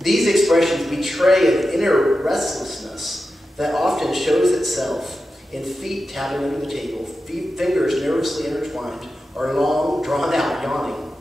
These expressions betray an inner restlessness that often shows itself in feet tapping under the table, feet, fingers nervously intertwined, or long, drawn out yawning.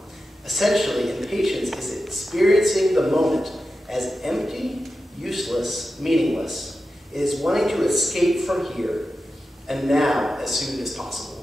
Essentially, impatience is experiencing the moment as empty, useless, meaningless. It is wanting to escape from here and now as soon as possible.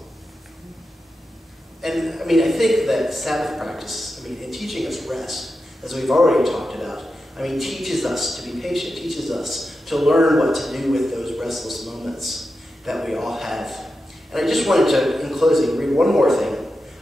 And I mean, I think that Sabbath practice, I mean, in teaching us rest, as we've already talked about, I mean, teaches us to be patient, teaches us to learn what to do with those restless moments that we all have. And I just wanted to, in closing, read one more thing.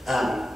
Um,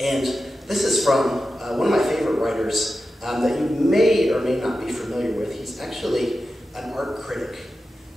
and this is from uh, one of my favorite writers um, that you may or may not be familiar with. He's actually an art critic.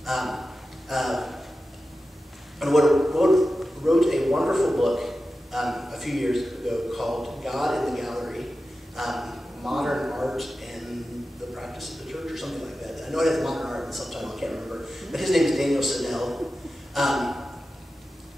Um, uh, and wrote, wrote, wrote a wonderful book um, a few years ago called God in the Gallery um, Modern Art and the Practice of the Church, or something like that. I know it has modern art in the subtitle, I can't remember. But his name is Daniel Siedell. Um,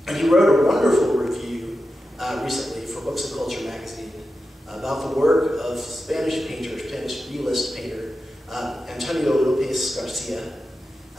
and he wrote a wonderful review uh, recently for Books and Culture magazine about the work of Spanish painter, Spanish realist painter, um, Antonio Lopez Garcia.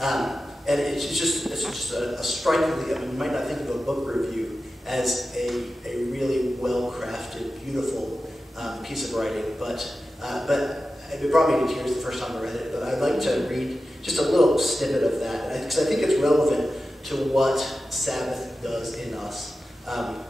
Um, and it's just, it's just a, a, strikingly, I mean, you might not think of a book review as a, a really well-crafted, beautiful um, piece of writing, but, uh, but it brought me to tears the first time I read it, but I'd like to read just a little snippet of that, because I think it's relevant to what Sabbath does in us. Um,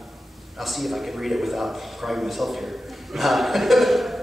I'll see if I can read it without crying myself here. Uh,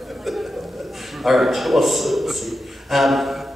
All right, well, see. Um,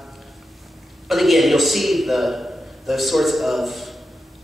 But again, you'll see the, the sorts of,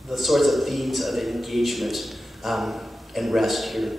the sorts of themes of engagement um, and rest here.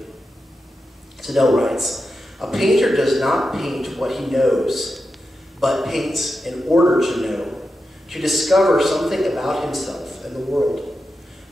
Siedell writes, a painter does not paint what he knows, but paints in order to know, to discover something about himself and the world.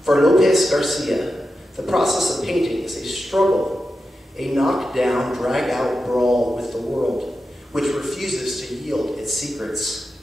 For Lopez Garcia, the process of painting is a struggle, a knock-down, drag-out brawl with the world, which refuses to yield its secrets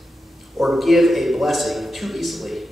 or give a blessing too easily.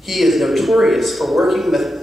He is notorious for working meth-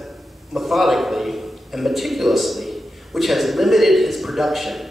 methodically and meticulously, which has limited his production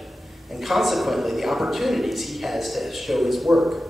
and consequently the opportunities he has to show his work,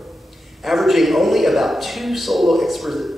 averaging only about two solo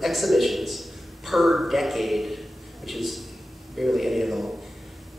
exhibitions per decade, which is barely any at all.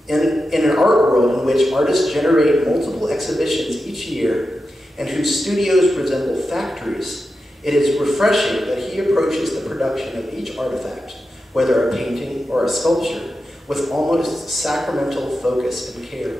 In, in an art world in which artists generate multiple exhibitions each year and whose studios resemble factories, it is refreshing that he approaches the production of each artifact, whether a painting or a sculpture, with almost sacramental focus and care.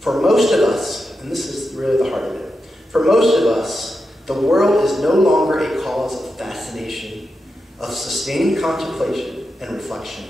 For most of us, and this is really the heart of it, for most of us, the world is no longer a cause of fascination, of sustained contemplation and reflection.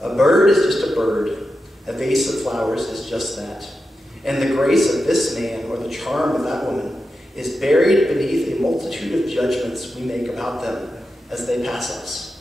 A bird is just a bird, a vase of flowers is just that. And the grace of this man or the charm of that woman is buried beneath a multitude of judgments we make about them as they pass us.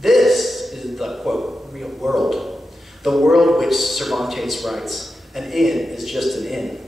This is the, quote, real world, the world which Cervantes writes, an inn is just an inn.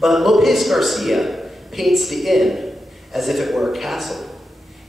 But Lopez Garcia paints the inn as if it were a castle,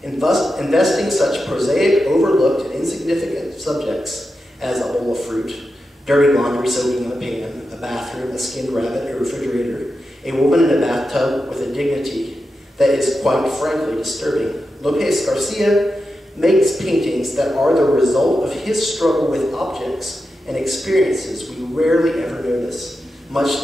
invest, investing such prosaic, overlooked, and insignificant subjects as a bowl of fruit, dirty laundry soaking in a pan, a bathroom, a skinned rabbit, a refrigerator, a woman in a bathtub with a dignity that is quite frankly disturbing. Lopez Garcia makes paintings that are the result of his struggle with objects and experiences we rarely ever notice, much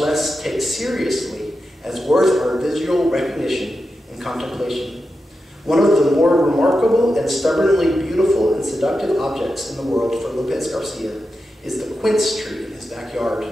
less take seriously as worth our visual recognition and contemplation. One of the more remarkable and stubbornly beautiful and seductive objects in the world for Lopez Garcia is the quince tree in his backyard.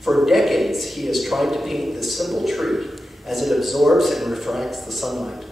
For decades, he has tried to paint this simple tree as it absorbs and refracts the sunlight.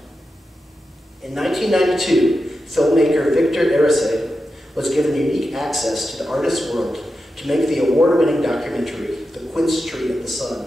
In 1992, filmmaker Victor Erice was given unique access to the artist's world to make the award-winning documentary, The Quince Tree of the Sun.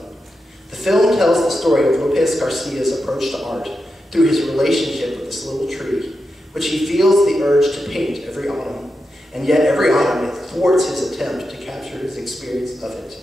The film tells the story of Lopez Garcia's approach to art through his relationship with this little tree, which he feels the urge to paint every autumn, and yet every autumn it thwarts his attempt to capture his experience of it.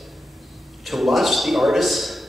To watch the artists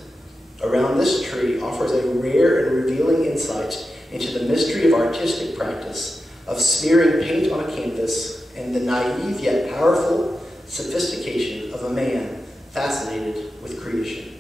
around this tree offers a rare and revealing insight into the mystery of artistic practice, of smearing paint on a canvas, and the naive yet powerful sophistication of a man fascinated with creation.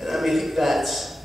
And I mean, I think that's,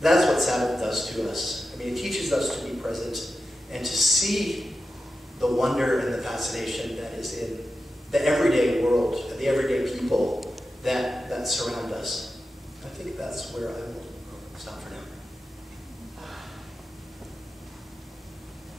that's what Sabbath does to us. I mean, it teaches us to be present and to see the wonder and the fascination that is in the everyday world, the everyday people that, that surround us. I think that's where I will stop for now.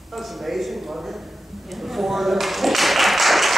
That's amazing, wasn't it? Before the.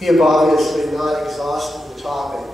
We have obviously not exhausted the topic.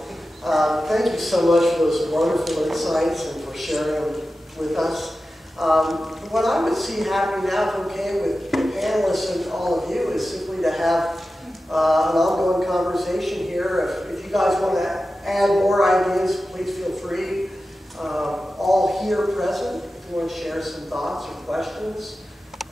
Uh, Thank you so much for those wonderful insights and for sharing them with us. Um, What I would see happening now, if okay with the panelists and all of you, is simply to have uh, an ongoing conversation here. If if you guys want to add more ideas, please feel free. Uh, All here present, if you want to share some thoughts or questions,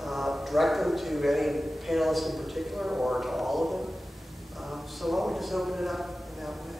uh, direct them to any panelist in particular or to all of them. Um, So why don't we just open it up in that way?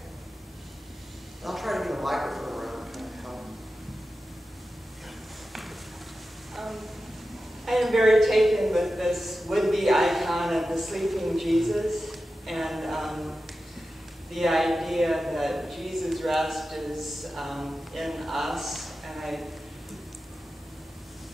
I'll try to get a microphone around, kind of help. Um, I am very taken with this would-be icon of the sleeping Jesus and um, the idea that Jesus' rest is um, in us, and I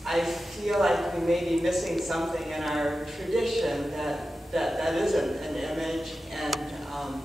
I feel like we may be missing something in our tradition that that, that isn't an image, and um,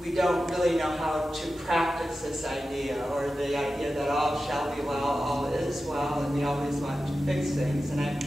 we don't really know how to practice this idea or the idea that all shall be well, all is well, and we always want to fix things. And I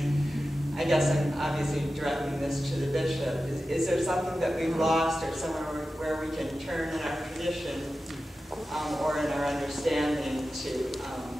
I guess I'm obviously directing this to the bishop. Is, is there something that we've lost or somewhere where we can turn in our tradition um, or in our understanding to um,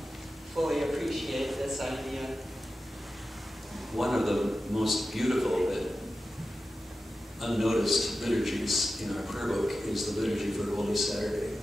fully appreciate this idea? One of the most beautiful but unnoticed liturgies in our prayer book is the liturgy for Holy Saturday.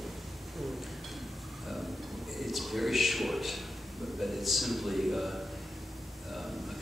Hmm. Um, it's very short, but, but it's simply uh,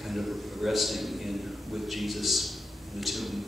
kind of resting in with Jesus in the tomb.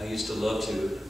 I used to love to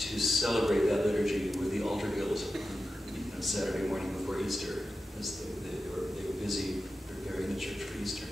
to celebrate that liturgy with the altar guild on you know, Saturday morning before Easter, as they, they, were, they were busy preparing the church for Easter,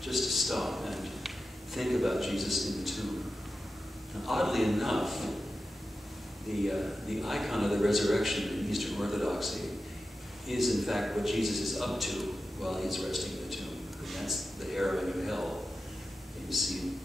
just to stop and think about Jesus in the tomb. Now, oddly enough, the, uh, the icon of the resurrection in Eastern Orthodoxy is in fact what Jesus is up to while he's resting the arrow into hell. And you see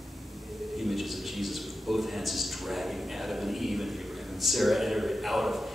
images of Jesus with both hands just dragging Adam and Eve and Abraham and Sarah and out of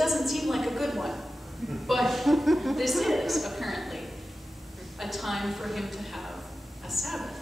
doesn't seem like a good one, but this is apparently a time for him to have a Sabbath.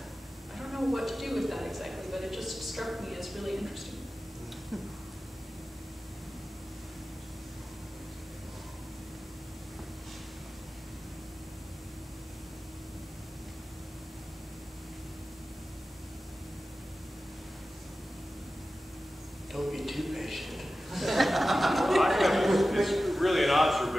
I don't know what to do with that exactly, but it just struck me as really interesting.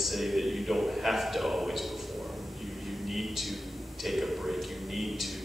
And say that you don't have to always perform. You, you need to take a break. You need to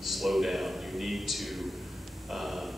slow down. You need to um,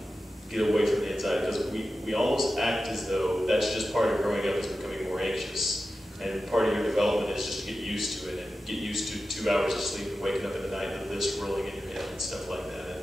get away from the anxiety because we, we almost act as though that's just part of growing up is becoming more anxious. And part of your development is just to get used to it and get used to two hours of sleep and waking up in the night with this rolling in your head and stuff like that.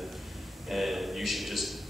And, and you should just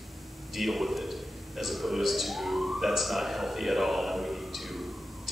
deal with it as opposed to that's not healthy at all and need to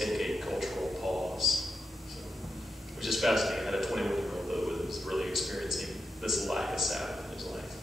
take a cultural pause. So, which is fascinating. I had a 21 year old though who was really experiencing this lack of Sabbath in his life.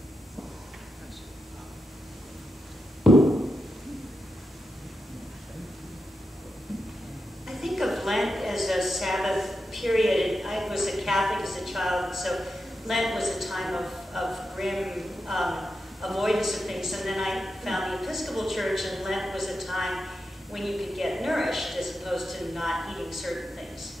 I think of Lent as a Sabbath period. I was a Catholic as a child, so Lent was a time of, of grim um, avoidance of things. And then I the Episcopal Church, and Lent was a time when you could get nourished as opposed to not eating certain things.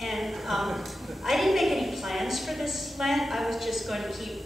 And um, I didn't make any plans for this Lent. I was just going to keep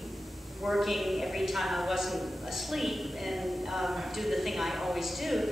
working every time I wasn't asleep and um, do the thing I always do.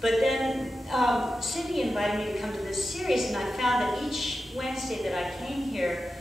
But then um, Cindy invited me to come to this series, and I found that each Wednesday that I came here,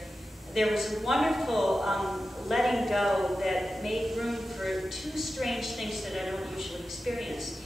there was a wonderful um, letting go that made room for two strange things that I don't usually experience.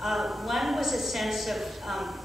Uh, one was a sense of um,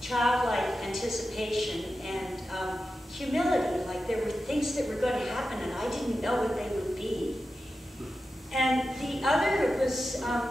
childlike anticipation and um, humility, like there were things that were going to happen and I didn't know what they would be. And the other was um,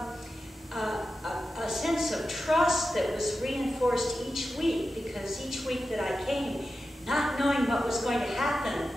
a, a sense of trust that was reinforced each week because each week that I came, not knowing what was going to happen,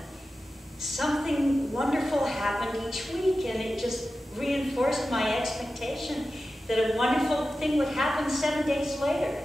something wonderful happened each week and it just reinforced my expectation that a wonderful thing would happen seven days later.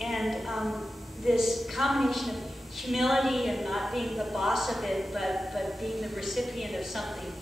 And um, this combination of humility and not being the boss of it, but, but being the recipient of something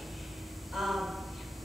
um,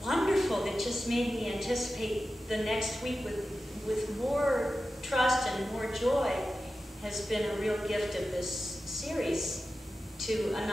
wonderful that just made me anticipate the next week with, with more trust and more joy has been a real gift of this series to a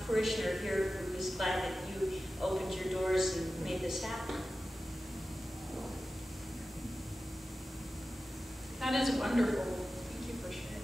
non-parishioner here who is glad that you opened your doors and made this happen. That is wonderful. Thank you for sharing.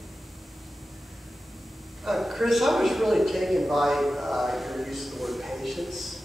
Uh, Chris, I was really taken by uh, your use of the word patience.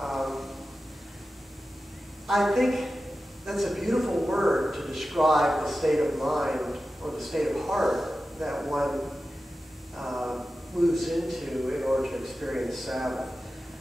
Um, I think that's a beautiful word to describe the state of mind or the state of heart that one uh, moves into in order to experience Sabbath.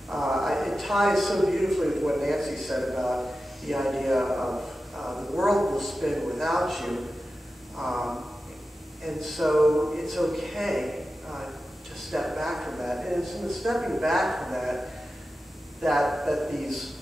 Uh, it ties so beautifully with what Nancy said about the idea of uh, the world will spin without you. Um, and so it's okay uh, to step back from that. And it's in the stepping back from that that, that these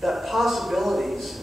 that possibilities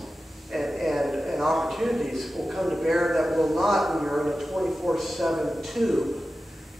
and, and, and opportunities will come to bear that will not when you're in a 24-7 tube.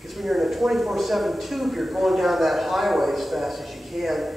Because when you're in a 24-7 tube, you're going down that highway as fast as you can,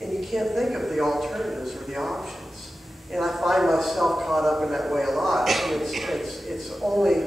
and you can't think of the alternatives or the options. And I find myself caught up in that way a lot. It's, it's, it's only,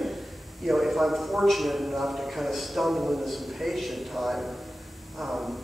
you know, if I'm fortunate enough to kind of stumble into some patient time, um,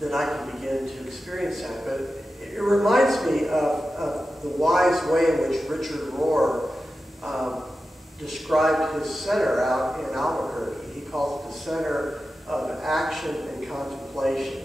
that I can begin to experience that. But it reminds me of, of the wise way in which Richard Rohr um, described his center out in Albuquerque. He calls it the center of action and contemplation,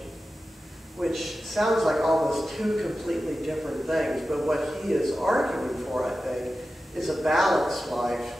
which sounds like almost two completely different things. But what he is arguing for, I think, is a balanced life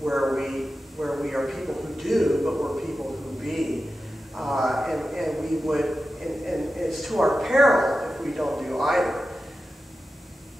where we where we are people who do, but we're people who be. Uh, and, and we would, and, and it's to our peril if we don't do either.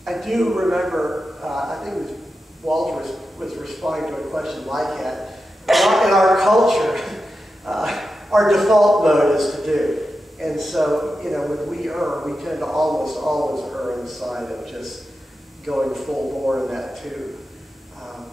I do remember, uh, I think it was Walter was, responding to a question like that. In our culture, uh, our default mode is to do. And so, you know, when we err, we tend to almost always err on the side of just going full bore in that too. Um,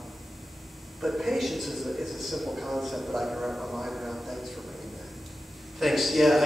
But patience is a, is a simple concept that I can wrap my mind around. Thanks for bringing that. Thanks. Yeah,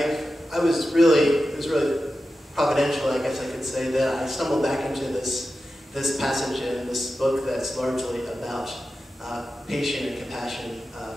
I, I was really, it was really providential, I guess I could say, that I stumbled back into this, this passage in this book that's largely about uh, patience and compassion. Uh,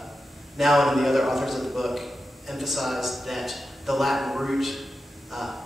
Nouwen and the other authors of the book emphasized that the Latin root, uh,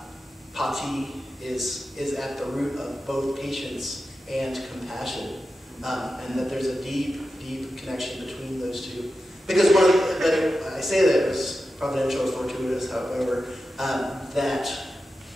pati, is, is at the root of both patience and compassion. Um, and that there's a deep, deep connection between those two. Because one of the, I say that it was providential or fortuitous, however, um, that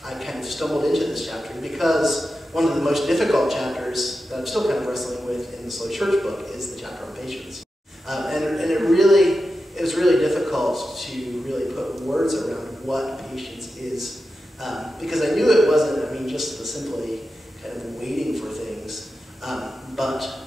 I kind of stumbled into this chapter because one of the most difficult chapters that I'm still kind of wrestling with in the Slow Church book is the chapter on patience. Um, and, and it really, it was really difficult to really put words around what patience is. Um, because I knew it wasn't, I mean, just the simply kind of waiting for things. Um, but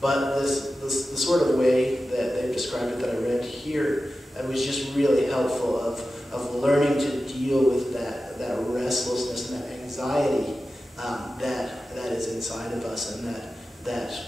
but this, this, the sort of way that they've described it that I read here it was just really helpful of, of learning to deal with that, that restlessness and that anxiety um, that, that is inside of us and that, that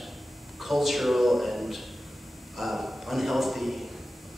cultural and uh, unhealthy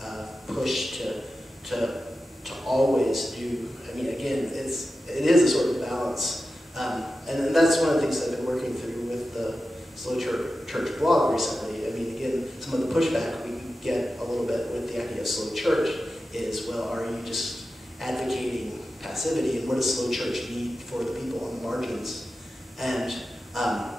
uh, push to, to, to always do. I mean, again, it's, it is a sort of balance. Um, and, and that's one of the things I've been working through with the Slow Church, Church blog recently. I mean, again, some of the pushback we get a little bit with the idea of slow church is, well, are you just advocating passivity, and what does slow church mean for the people on the margins? And um,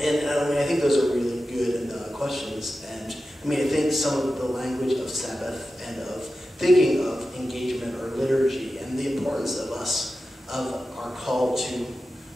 and I mean, I think those are really good uh, questions. And I mean, I think some of the language of Sabbath and of thinking of engagement or liturgy and the importance of us of our call to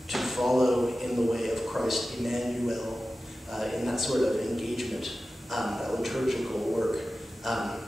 to follow in the way of Christ Emmanuel uh, in that sort of engagement um, that liturgical work um,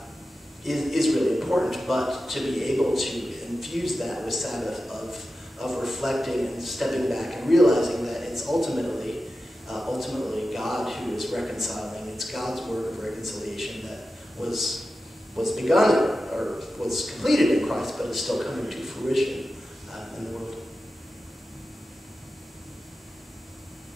is, is really important, but to be able to infuse that with Sabbath of, of reflecting and stepping back and realizing that it's ultimately, uh, ultimately God who is reconciling. It's God's work of reconciliation that was, was begun or was completed in Christ, but is still coming to fruition uh, in the world.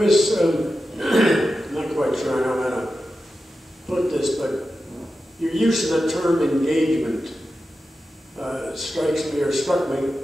Chris, um, I'm not quite sure I know how to put this, but your use of the term engagement uh, strikes me or struck me,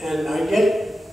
and I get,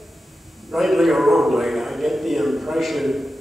rightly or wrongly, I get the impression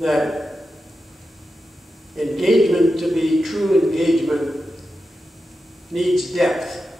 that engagement to be true engagement needs depth.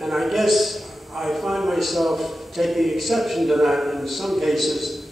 And I guess I find myself taking exception to that in some cases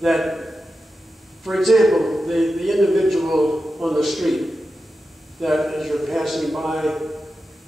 that, for example, the, the individual on the street, that as you're passing by,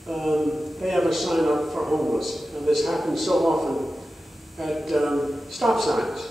um, they have a sign up for homeless. And this happens so often at um, stop signs.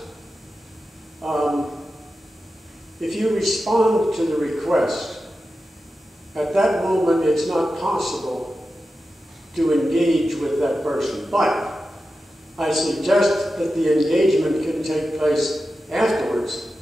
Um, if you respond to the request, at that moment it's not possible to engage with that person. But I suggest that the engagement can take place afterwards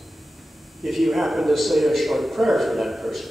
if you happen to say a short prayer for that person.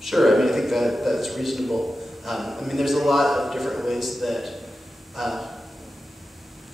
Sure, I mean, I think that that's reasonable. Um, I mean, there's a lot of different ways that uh,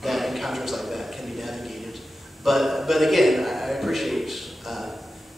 that encounters like that can be navigated. But but again, I, appreciate uh,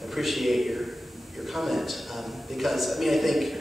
appreciate your your comment um, because I mean, I think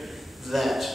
that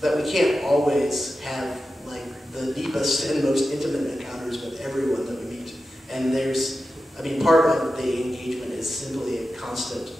that we can't always have like the deepest and most intimate encounters with everyone that we meet. And there's, I mean, part of the engagement is simply a constant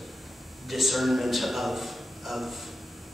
discernment of, of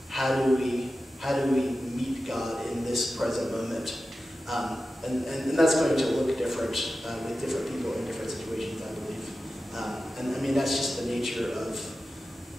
how do we how do we meet God in this present moment. Um, and, and, and, that's going to look different uh, with different people in different situations, I believe. Um, and I mean, that's just the nature of,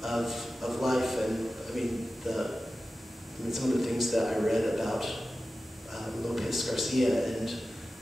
of, of life. And I mean, the, I mean, some of the things that I read about Lopez Garcia and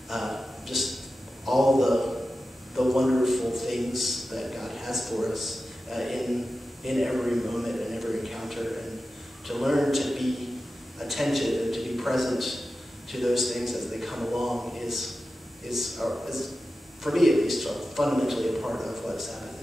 uh, just all the, the wonderful things that God has for us uh, in, in every moment and every encounter. And to learn to be attentive and to be present to those things as they come along is, is, uh, is for me at least, fundamentally a part of what is.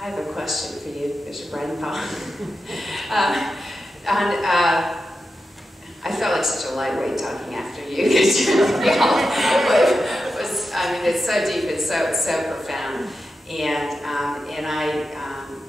I have a question for you, Bishop Breidenthal. uh, on, uh, I felt like such a lightweight talking after you because was, I mean, it's so deep and so so profound, and um, and I um,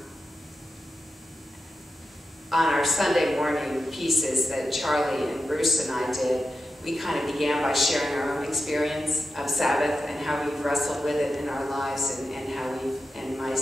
on our Sunday morning pieces that Charlie and Bruce and I did, we kind of began by sharing our own experience of Sabbath and how we've wrestled with it in our lives and, and how we've, in my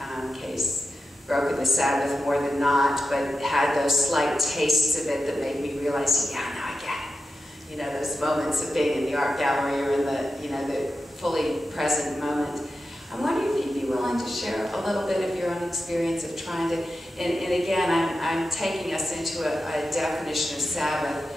um, case, broken the Sabbath more than not, but had those slight tastes of it that made me realize, yeah, now I get it. You know, those moments of being in the art gallery or in the, you know, the fully present moment. I'm wondering if you'd be willing to share a little bit of your own experience of trying to, and, and again, I'm, I'm taking us into a, a definition of Sabbath.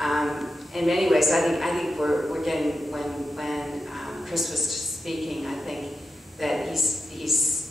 Um, in many ways, I think, I think we're, we're getting, when, when um, Chris was speaking, I think that he's, he's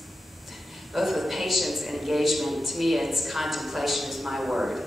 both with patience and engagement, to me it's contemplation is my word.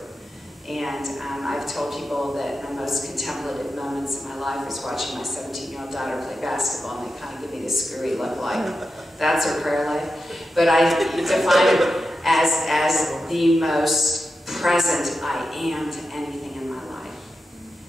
And um, I've told people that my most contemplative moments in my life was watching my 17-year-old daughter play basketball, and they kind of give me this screwy look like, that's her prayer life. But I define it as, as the most present I am to anything in my life.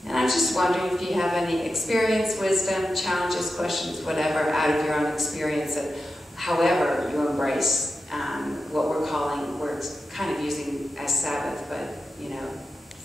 And I'm just wondering if you have any experience, wisdom, challenges, questions, whatever, out of your own experience of however you embrace um, what we're calling, we're kind of using as Sabbath, but, you know,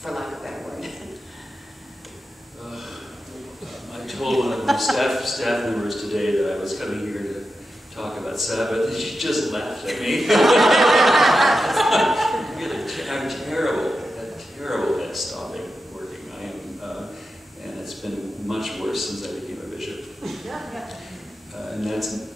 for lack of a better word. Uh, I told one of my staff, staff members today that I was coming here to talk about Sabbath, and she just laughed at me. really, I'm terrible, I'm terrible at stopping working. I am, uh, and it's been much worse since I became a bishop. Uh, and that's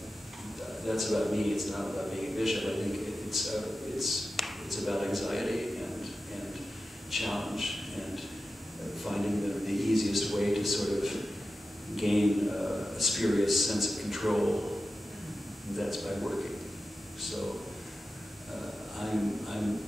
that's about me. It's not about being a bishop. I think it's uh, it's it's about anxiety and and challenge and uh, finding the, the easiest way to sort of gain uh, a spurious sense of control. That's by working. So uh, I'm I'm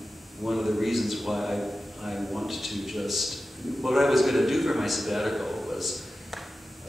one of the reasons why I I want to just what I was going to do for my sabbatical was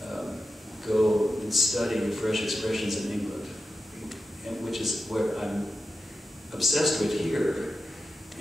um, go and study fresh expressions in England and which is what I'm obsessed with here.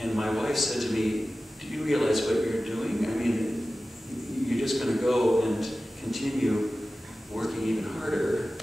And my wife said to me, do you realize what you're doing? I mean, you're just going to go and continue working even harder,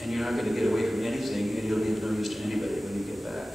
and you're not going to get away from anything, and you'll be of no use to anybody when you get back.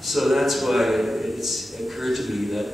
So that's why it's occurred to me that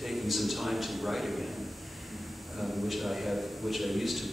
taking some time to write again, um, which I have, which I used to,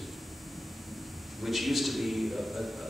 which used to be a, a,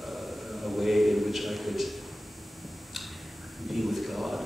a way in which I could be with God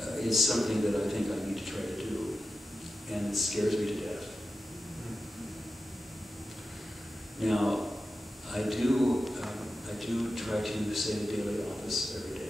uh, is something that I think I need to try to do. And it scares me to death. Now, I do, um, I do try to say the daily office every day.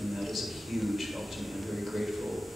And that is a huge help to me. I'm very grateful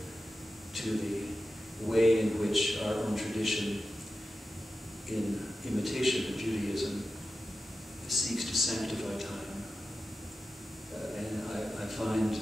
to the way in which our own tradition in imitation of Judaism seeks to sanctify time. Uh, and I, I, find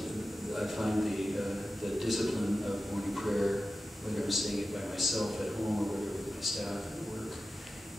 I find the uh, the discipline of morning prayer, whether I'm saying it by myself at home or whether with my staff at work,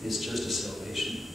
is just a salvation.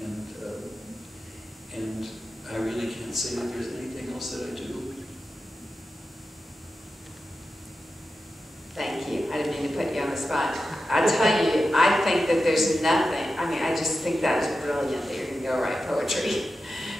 And uh, and I really can't say that there's anything else that I do. Thank you. I didn't mean to put you on the spot. I tell you, I think that there's nothing, I mean, I just think that is brilliant that you're going to go write poetry.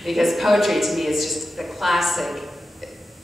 because poetry to me is just the classic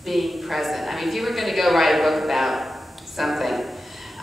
being present. I mean, if you were going to go write a book about something,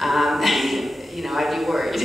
um, you know, I'd be worried.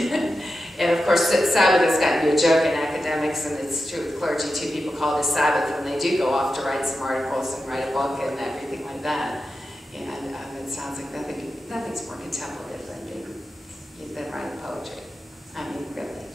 and of course, Sabbath has gotten to be a joke in academics, and it's true with clergy too. People call it Sabbath when they do go off to write some articles and write a book and everything like that. And um, it sounds like nothing, nothing's more contemplative than being, than writing poetry. I mean, really.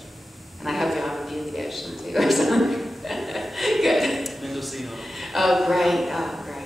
And I hope you have a view of the ocean too, or something. Good. Mendocino. Oh, great. Oh, great.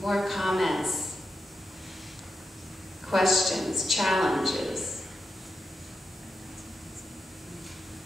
More comments, questions, challenges.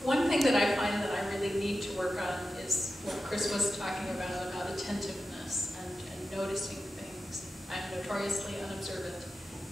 One thing that I find that I really need to work on is what Chris was talking about, about attentiveness and, and noticing things. I'm notoriously unobservant.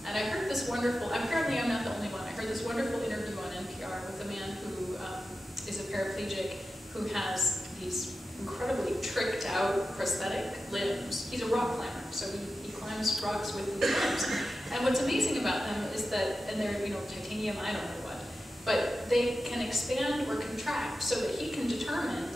And I heard this wonderful, apparently I'm not the only one, I heard this wonderful interview on NPR with a man who um, is a paraplegic who has these incredibly tricked out prosthetic limbs. He's a rock climber, so he, he climbs rocks with these limbs. And what's amazing about them is that, and they're, you know, titanium, I don't know what, but they can expand or contract so that he can determine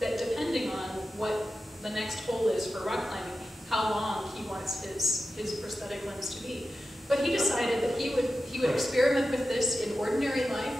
that depending on what the next hole is for rock climbing, how long he wants his, his prosthetic limbs to be. But he decided that he would, he would experiment with this in ordinary life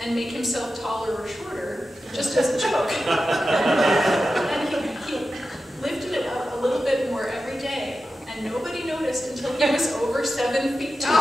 and make himself taller or shorter, just as a joke. and he, he lifted it up a little bit more every day, and nobody noticed until he was over seven feet tall.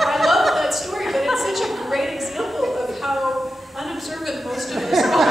I love that story, but it's such a great example of how unobservant most of us are.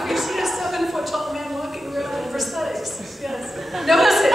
Have you seen a seven-foot tall man walking around in prosthetics? Yes. Notice it.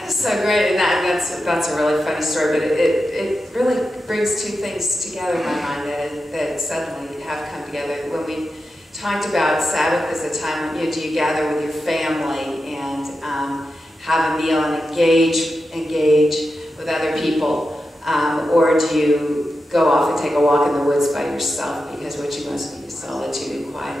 That is so great, and that, that's, a really funny story, but it, it, it really brings two things together in my mind that, that suddenly have come together. When we talked about Sabbath as a time when you, do you gather with your family and um, have a meal and engage, engage with other people, um, or do you go off and take a walk in the woods by yourself because what you most need is solitude and quiet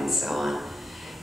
and so on.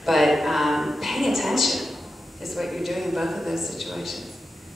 But um, paying attention is what you're doing in both of those situations.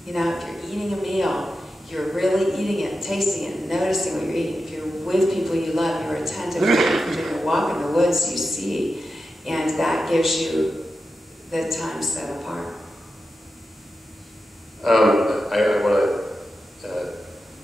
You know, if you're eating a meal, you're really eating it, tasting it, noticing what you're eating. If you're with people you love, you're attentive. If you're doing a walk in the woods, you see. And that gives you the time set apart. Um, I, I want to uh,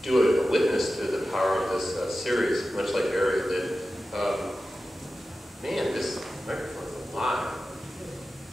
do a, a witness to the power of this uh, series, much like Ariel did. Um, man, this microphone's alive.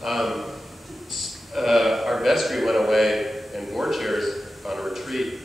Um, uh, our vestry went away board chairs on a retreat,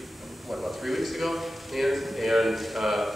what, about three weeks ago? And, and uh,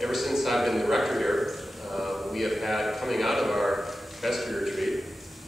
ever since I've been the rector here, uh, we have had, coming out of our vestry retreat,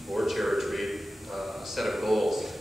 board chair retreat, uh, a set of goals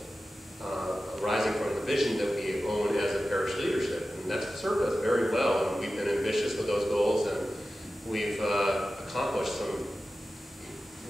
uh, arising from the vision that we own as a parish leadership. And that's served us very well, and we've been ambitious with those goals, and we've uh, accomplished some,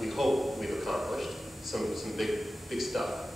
we hope we've accomplished some, some big, big stuff,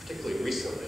particularly recently.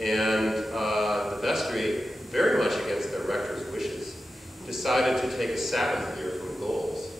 And uh, the vestry, very much against their rector's wishes, decided to take a Sabbath year from goals.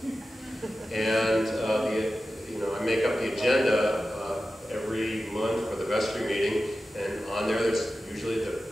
And uh, the, you know, I make up the agenda uh, every month for the vestry meeting, and on there, there's usually the,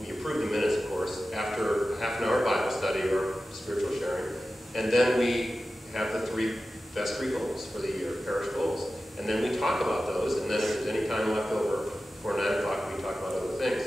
we approve the minutes, of course, after half an hour Bible study or spiritual sharing, and then we have the three vestry goals for the year, parish goals, and then we talk about those, and then if there's any time left over before nine o'clock, we talk about other things.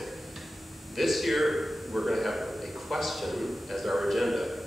This year, we're going to have a question as our agenda.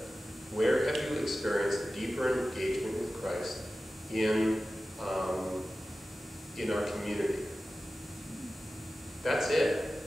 Where have you experienced deeper engagement with Christ in, um, in our community? That's it.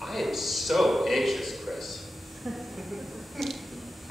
I am so anxious, Chris.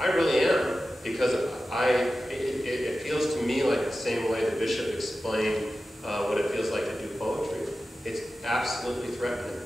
I really am, because I, it, it, it feels to me like the same way the bishop explained uh, what it feels like to do poetry. It's absolutely threatening,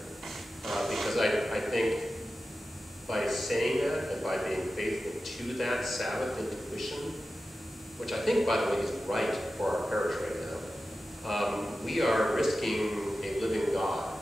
uh, because I, I think by saying that and by being faithful to that Sabbath intuition, which I think, by the way, is right for our parish right now, um, we are risking a living God.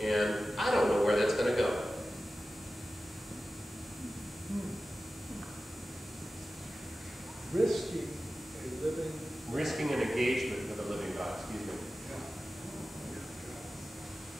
And I don't know where that's going to go. Risking a living. Risking an engagement with a living God, excuse me.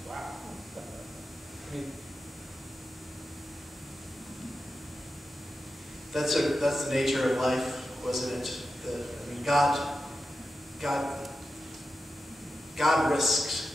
Wow. I mean, That's the nature of life, wasn't it? The, I mean, God, God, God risked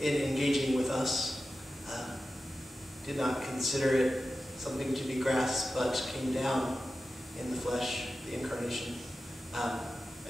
in engaging with us. Uh, did not consider it something to be grasped, but came down in the flesh, the incarnation. Um,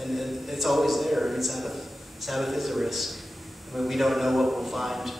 and, and it's always there. I mean, Sabbath, Sabbath is a risk. I mean, we don't know what we'll find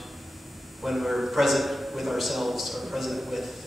when we're present with ourselves or present with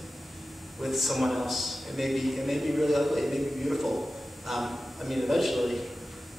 with someone else. It may be it may be really ugly. It may be beautiful. Um, I mean, eventually,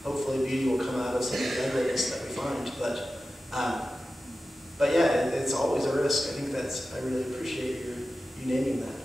hopefully, beauty will come out of some of the ugliness that we find. But um, but yeah, it, it's always a risk. I think that's I really appreciate you you naming that.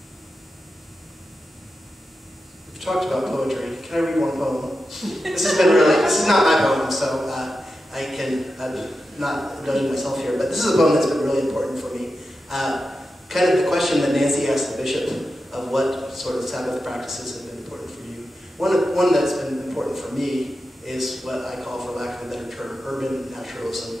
Talked about poetry. Can I read one poem? this has been really, this is not my poem, so uh, I can, I'm not indulging myself here, but this is a poem that's been really important for me. Uh, kind of the question that Nancy asked the bishop of what sort of Sabbath practices have been important for you. One, one that's been important for me is what I call, for lack of a better term, urban naturalism.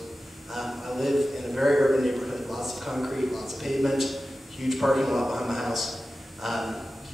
Um, I live in a very urban neighborhood, lots of concrete, lots of pavement, huge parking lot behind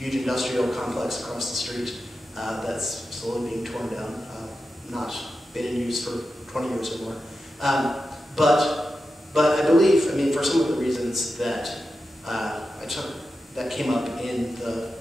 huge industrial complex across the street uh, that's slowly being torn down, uh, not been in use for 20 years or more. Um, but, but I believe, I mean, for some of the reasons that uh, I took, that came up in the,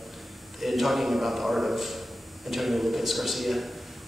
in talking about the art of Antonio Lopez Garcia,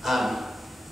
um,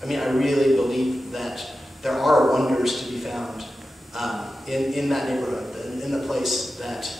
I mean, I really believe that there are wonders to be found um, in, in that neighborhood, in, in the place that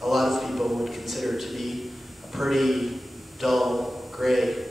a lot of people would consider to be pretty dull, gray,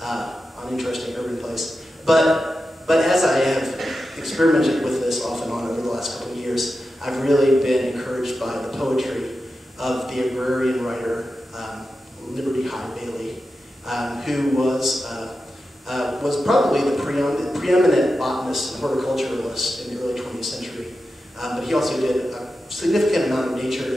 uh, uninteresting urban place. But, but as I have experimented with this off and on over the last couple of years, I've really been encouraged by the poetry of the agrarian writer um, Liberty Hyde Bailey, um, who was uh, uh, was probably the preeminent, preeminent botanist and horticulturalist in the early 20th century. Um, but he also did a significant amount of nature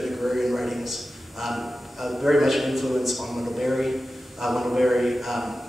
and agrarian writings, um, uh, very much an influence on Wendell Berry. Uh, Wendell Berry um,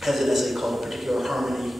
has an essay called A Particular Harmony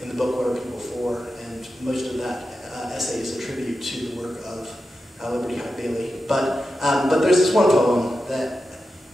in the book What Are People For? And most of that uh, essay is a tribute to the work of uh, Liberty Hyde Bailey. But, um, but there's this one poem that,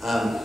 um,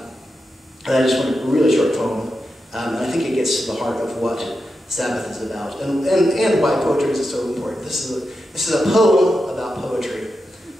that I just want a really short poem um, and I think it gets to the heart of what Sabbath is about and, and, and why poetry is so important. This is a, this is a poem about poetry.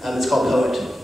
Um, it's called Poet.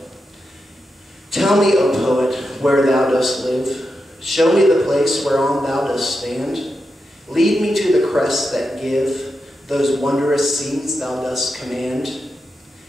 Tell me, O poet, where thou dost live. Show me the place whereon thou dost stand. Lead me to the crests that give those wondrous scenes thou dost command.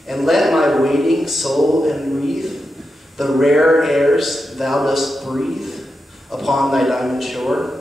And let my waiting soul enwreathe the rare airs thou dost breathe upon thy diamond shore.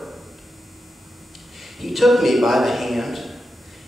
He took me by the hand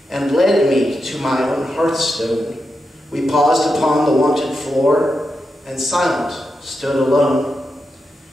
and led me to my own hearthstone. We paused upon the wonted floor and silent stood alone,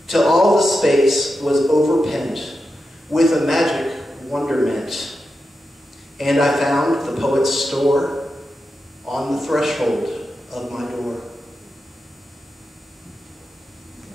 till all the space was overpent with a magic wonderment. And I found the poet's store on the threshold of my door.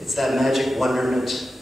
It's that magic wonderment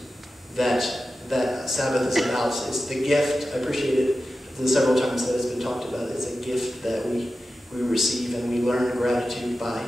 that that Sabbath is about. It's the gift, I appreciate it the several times that it's been talked about. It's a gift that we, we receive and we learn gratitude by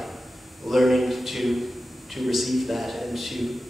learning to, to receive that and to,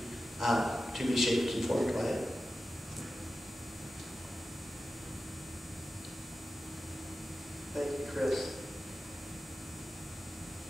uh, to be shaped and formed by it. Thank you, Chris.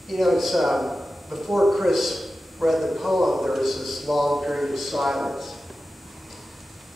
You know, it's um, before Chris read the poem, there was this long period of silence.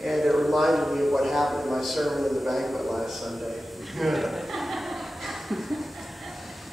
And it reminded me of what happened in my sermon in the banquet last Sunday.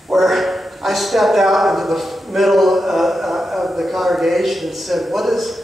Where I stepped out into the middle uh, uh, of the congregation and said, What is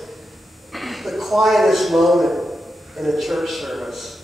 the quietest moment in a church service?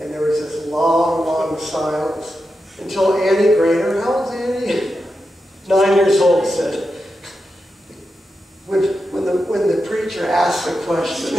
And there was this long, long silence until Annie Grainer, how old's Annie? Nine years old, said, when, when, the, when the preacher asks a question.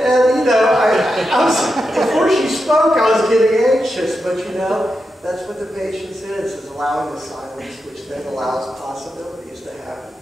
and, you know, I, I was, before she spoke, I was getting anxious, but, you know, that's what the patience is, is allowing the silence, which then allows possibilities to happen.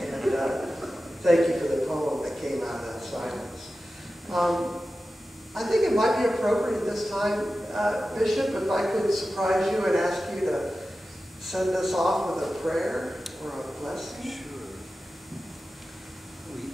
And uh, thank you for the poem that came out of that silence. Um, I think it might be appropriate this time, uh, Bishop, if I could surprise you and ask you to send us off with a prayer or a blessing. Sure. We,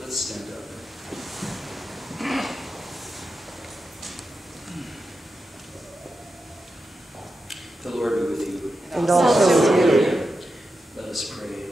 let's stand up. The Lord be with you. And also with you. Let us pray.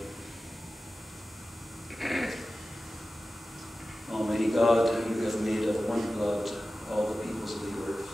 Almighty God, you have made of one blood all the peoples of the earth,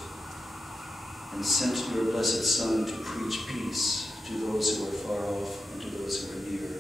and sent your blessed Son to preach peace to those who are far off and to those who are near.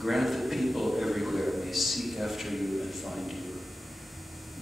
Grant that people everywhere may seek after you and find you.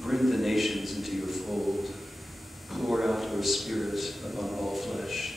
Bring the nations into your fold pour out your Spirit upon all flesh,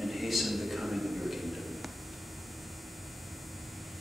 and hasten the coming of your kingdom.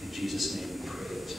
In Jesus' name we pray it.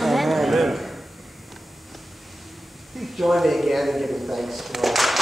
Amen. Amen. Please join me again in giving thanks to all.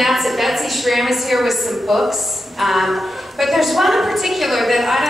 announce that Betsy Schramm is here with some books. Um, but there's one in particular that I don't